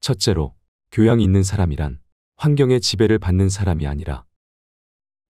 첫째로, 교양 있는 사람이란 환경의 지배를 받는 사람이 아니라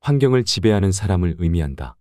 환경을 지배하는 사람을 의미한다.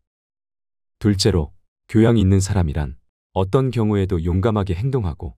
둘째로, 교양 있는 사람이란 어떤 경우에도 용감하게 행동하고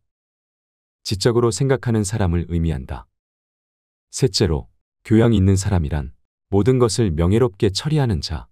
지적으로 생각하는 사람을 의미한다. 셋째로, 교양 있는 사람이란 모든 것을 명예롭게 처리하는 자.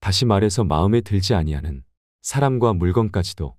다시 말해서 마음에 들지 아니하는 사람과 물건까지도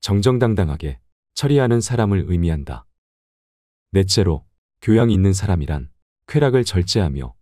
정정당당하게 처리하는 사람을 의미한다. 넷째로, 교양 있는 사람이란 쾌락을 절제하며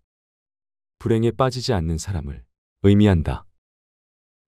불행에 빠지지 않는 사람을 의미한다.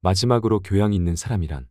마지막으로 교양 있는 사람이란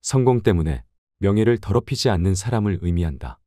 성공 때문에 명예를 더럽히지 않는 사람을 의미한다.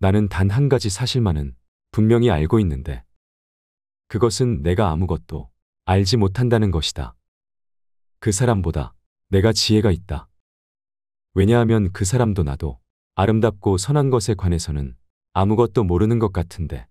나는 단 한 가지 사실만은 분명히 알고 있는데 그것은 내가 아무것도 알지 못한다는 것이다. 그 사람보다 내가 지혜가 있다. 왜냐하면 그 사람도 나도 아름답고 선한 것에 관해서는 아무것도 모르는 것 같은데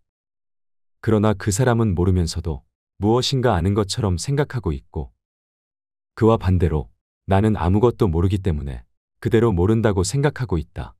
그러나 그 사람은 모르면서도 무엇인가 아는 것처럼 생각하고 있고 그와 반대로 나는 아무것도 모르기 때문에 그대로 모른다고 생각하고 있다.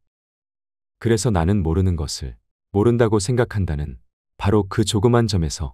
그래서 나는 모르는 것을 모른다고 생각한다는 바로 그 조그만 점에서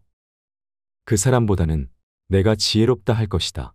그 사람보다는 내가 지혜롭다 할 것이다.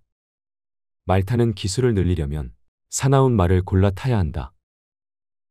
말 타는 기술을 늘리려면 사나운 말을 골라 타야 한다.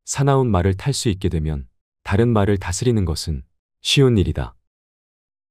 사나운 말을 탈 수 있게 되면 다른 말을 다스리는 것은 쉬운 일이다.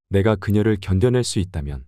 내가 그녀를 견뎌낼 수 있다면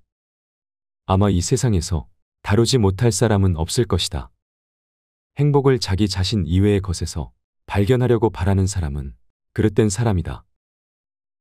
아마 이 세상에서 다루지 못할 사람은 없을 것이다. 행복을 자기 자신 이외의 것에서 발견하려고 바라는 사람은 그릇된 사람이다.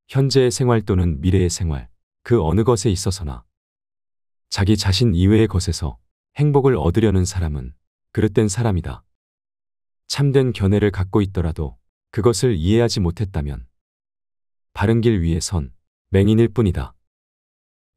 현재의 생활 또는 미래의 생활, 그 어느 것에 있어서나 자기 자신 이외의 것에서 행복을 얻으려는 사람은 그릇된 사람이다. 참된 견해를 갖고 있더라도 그것을 이해하지 못했다면 바른 길 위에 선 맹인일 뿐이다.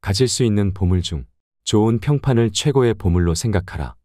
가질 수 있는 보물 중 좋은 평판을 최고의 보물로 생각하라.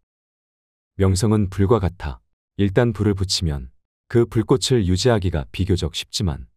명성은 불과 같아 일단 불을 붙이면 그 불꽃을 유지하기가 비교적 쉽지만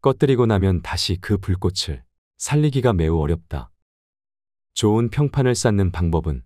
꺼뜨리고 나면 다시 그 불꽃을 살리기가 매우 어렵다. 좋은 평판을 쌓는 방법은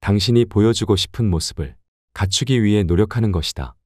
당신이 보여주고 싶은 모습을 갖추기 위해 노력하는 것이다.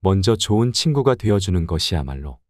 먼저 좋은 친구가 되어주는 것이야말로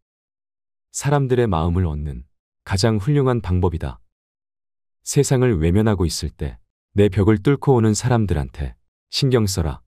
사람들의 마음을 얻는 가장 훌륭한 방법이다. 세상을 외면하고 있을 때 내 벽을 뚫고 오는 사람들한테 신경 써라.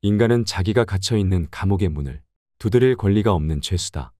인간은 자기가 갇혀 있는 감옥의 문을 두드릴 권리가 없는 죄수다.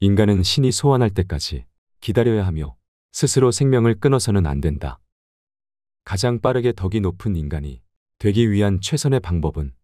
인간은 신이 소환할 때까지 기다려야 하며 스스로 생명을 끊어서는 안 된다. 가장 빠르게 덕이 높은 인간이 되기 위한 최선의 방법은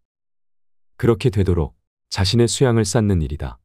그렇게 되도록 자신의 수양을 쌓는 일이다.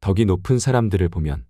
덕이 높은 사람들을 보면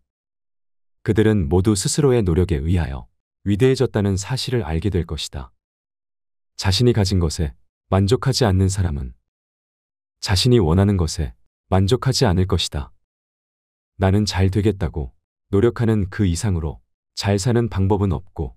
그들은 모두 스스로의 노력에 의하여 위대해졌다는 사실을 알게 될 것이다. 자신이 가진 것에 만족하지 않는 사람은 자신이 원하는 것에 만족하지 않을 것이다. 나는 잘 되겠다고 노력하는 그 이상으로 잘 사는 방법은 없고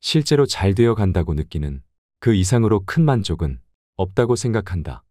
실제로 잘 되어 간다고 느끼는 그 이상으로 큰 만족은 없다고 생각한다.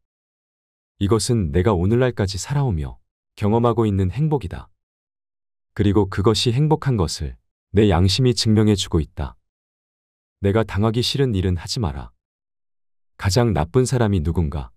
이것은 내가 오늘날까지 살아오며 경험하고 있는 행복이다. 그리고 그것이 행복한 것을 내 양심이 증명해 주고 있다. 내가 당하기 싫은 일은 하지 마라. 가장 나쁜 사람이 누군가.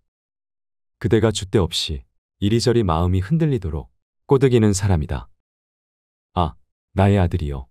그대가 줏대 없이 이리저리 마음이 흔들리도록 꼬드기는 사람이다. 아, 나의 아들이여.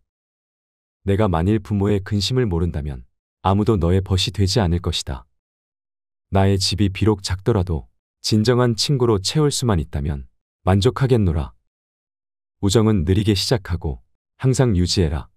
내가 만일 부모의 근심을 모른다면 아무도 너의 벗이 되지 않을 것이다. 나의 집이 비록 작더라도 진정한 친구로 채울 수만 있다면 만족하겠노라. 우정은 느리게 시작하고 항상 유지해라.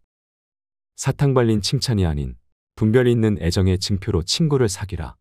사탕 발린 칭찬이 아닌 분별 있는 애정의 증표로 친구를 사귀라.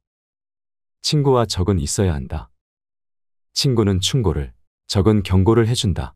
친구와 적은 있어야 한다. 친구는 충고를, 적은 경고를 해준다.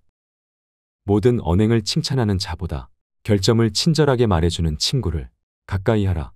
모든 언행을 칭찬하는 자보다 결점을 친절하게 말해주는 친구를 가까이 하라.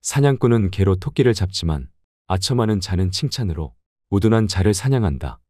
사냥꾼은 개로 토끼를 잡지만 아첨하는 자는 칭찬으로 우둔한 자를 사냥한다.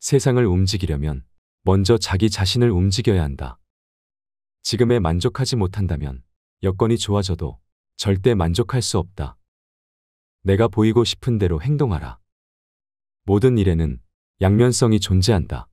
세상을 움직이려면 먼저 자기 자신을 움직여야 한다. 지금에 만족하지 못한다면 여건이 좋아져도 절대 만족할 수 없다. 내가 보이고 싶은 대로 행동하라. 모든 일에는 양면성이 존재한다.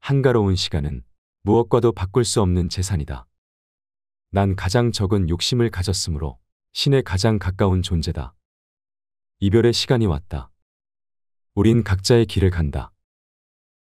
한가로운 시간은 무엇과도 바꿀 수 없는 재산이다. 난 가장 적은 욕심을 가졌으므로 신에 가장 가까운 존재다. 이별의 시간이 왔다. 우린 각자의 길을 간다.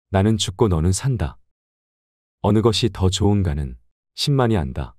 나는 죽고 너는 산다. 어느 것이 더 좋은가는 신만이 안다.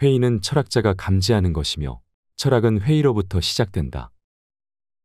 회의는 철학자가 감지하는 것이며 철학은 회의로부터 시작된다.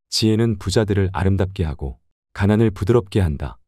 지혜는 부자들을 아름답게 하고 가난을 부드럽게 한다.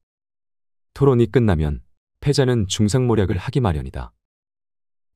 토론이 끝나면 패자는 중상모략을 하기 마련이다.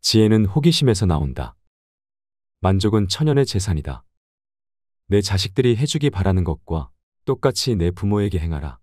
지혜는 호기심에서 나온다. 만족은 천연의 재산이다. 내 자식들이 해주기 바라는 것과 똑같이 내 부모에게 행하라.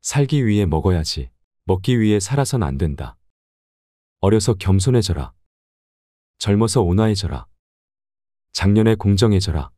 살기 위해 먹어야지 먹기 위해 살아선 안 된다. 어려서 겸손해져라. 젊어서 온화해져라. 작년에 공정해져라.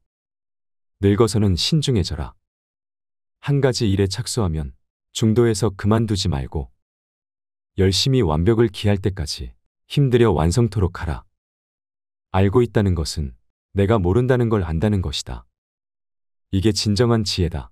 늙어서는 신중해져라. 한 가지 일에 착수하면 중도에서 그만두지 말고 열심히 완벽을 기할 때까지 힘들여 완성토록 하라. 알고 있다는 것은 내가 모른다는 걸 안다는 것이다. 이게 진정한 지혜다.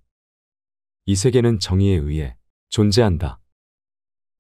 이 세계는 정의에 의해 존재한다.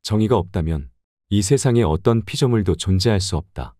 정의가 없다면 이 세상에 어떤 피조물도 존재할 수 없다.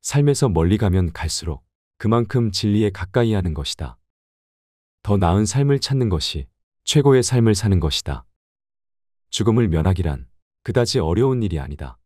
삶에서 멀리 가면 갈수록 그만큼 진리에 가까이 하는 것이다. 더 나은 삶을 찾는 것이 최고의 삶을 사는 것이다. 죽음을 면하기란 그다지 어려운 일이 아니다.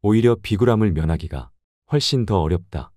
오히려 비굴함을 면하기가 훨씬 더 어렵다.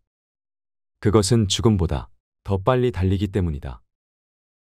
그것은 죽음보다 더 빨리 달리기 때문이다.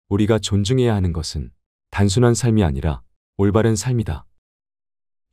우리가 존중해야 하는 것은 단순한 삶이 아니라 올바른 삶이다.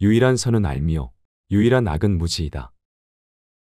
유일한 선은 알미요. 유일한 악은 무지이다.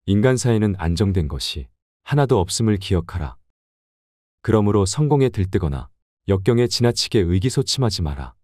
인간사에는 안정된 것이 하나도 없음을 기억하라. 그러므로 성공에 들뜨거나 역경에 지나치게 의기소침하지 마라.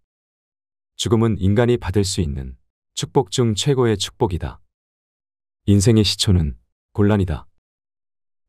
죽음은 인간이 받을 수 있는 축복 중 최고의 축복이다. 인생의 시초는 곤란이다.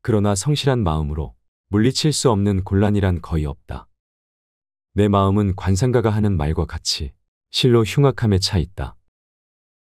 그러나 성실한 마음으로 물리칠 수 없는 곤란이란 거의 없다. 내 마음은 관상가가 하는 말과 같이 실로 흉악함에 차 있다.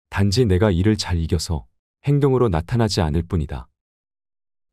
단지 내가 이를 잘 이겨서 행동으로 나타나지 않을 뿐이다.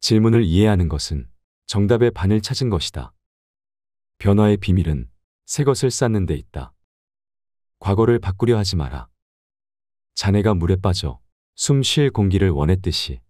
질문을 이해하는 것은 정답의 반을 찾은 것이다. 변화의 비밀은 새 것을 쌓는 데 있다. 과거를 바꾸려 하지 마라. 자네가 물에 빠져 숨 쉴 공기를 원했듯이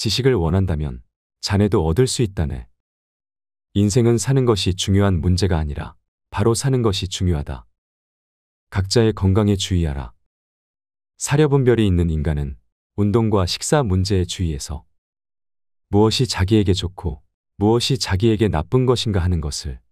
지식을 원한다면 자네도 얻을 수 있다네. 인생은 사는 것이 중요한 문제가 아니라 바로 사는 것이 중요하다. 각자의 건강에 주의하라. 사려분별이 있는 인간은 운동과 식사 문제에 주의해서 무엇이 자기에게 좋고 무엇이 자기에게 나쁜 것인가 하는 것을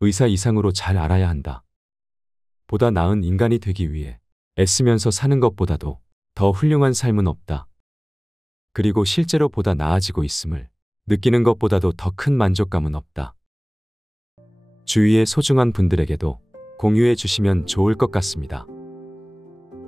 의사 이상으로 잘 알아야 한다. 보다 나은 인간이 되기 위해 애쓰면서 사는 것보다도 더 훌륭한 삶은 없다. 그리고 실제로 보다 나아지고 있음을 느끼는 것보다도 더 큰 만족감은 없다. 주위의 소중한 분들에게도 공유해 주시면 좋을 것 같습니다.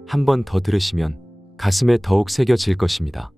한 번 더 들으시면 가슴에 더욱 새겨질 것입니다.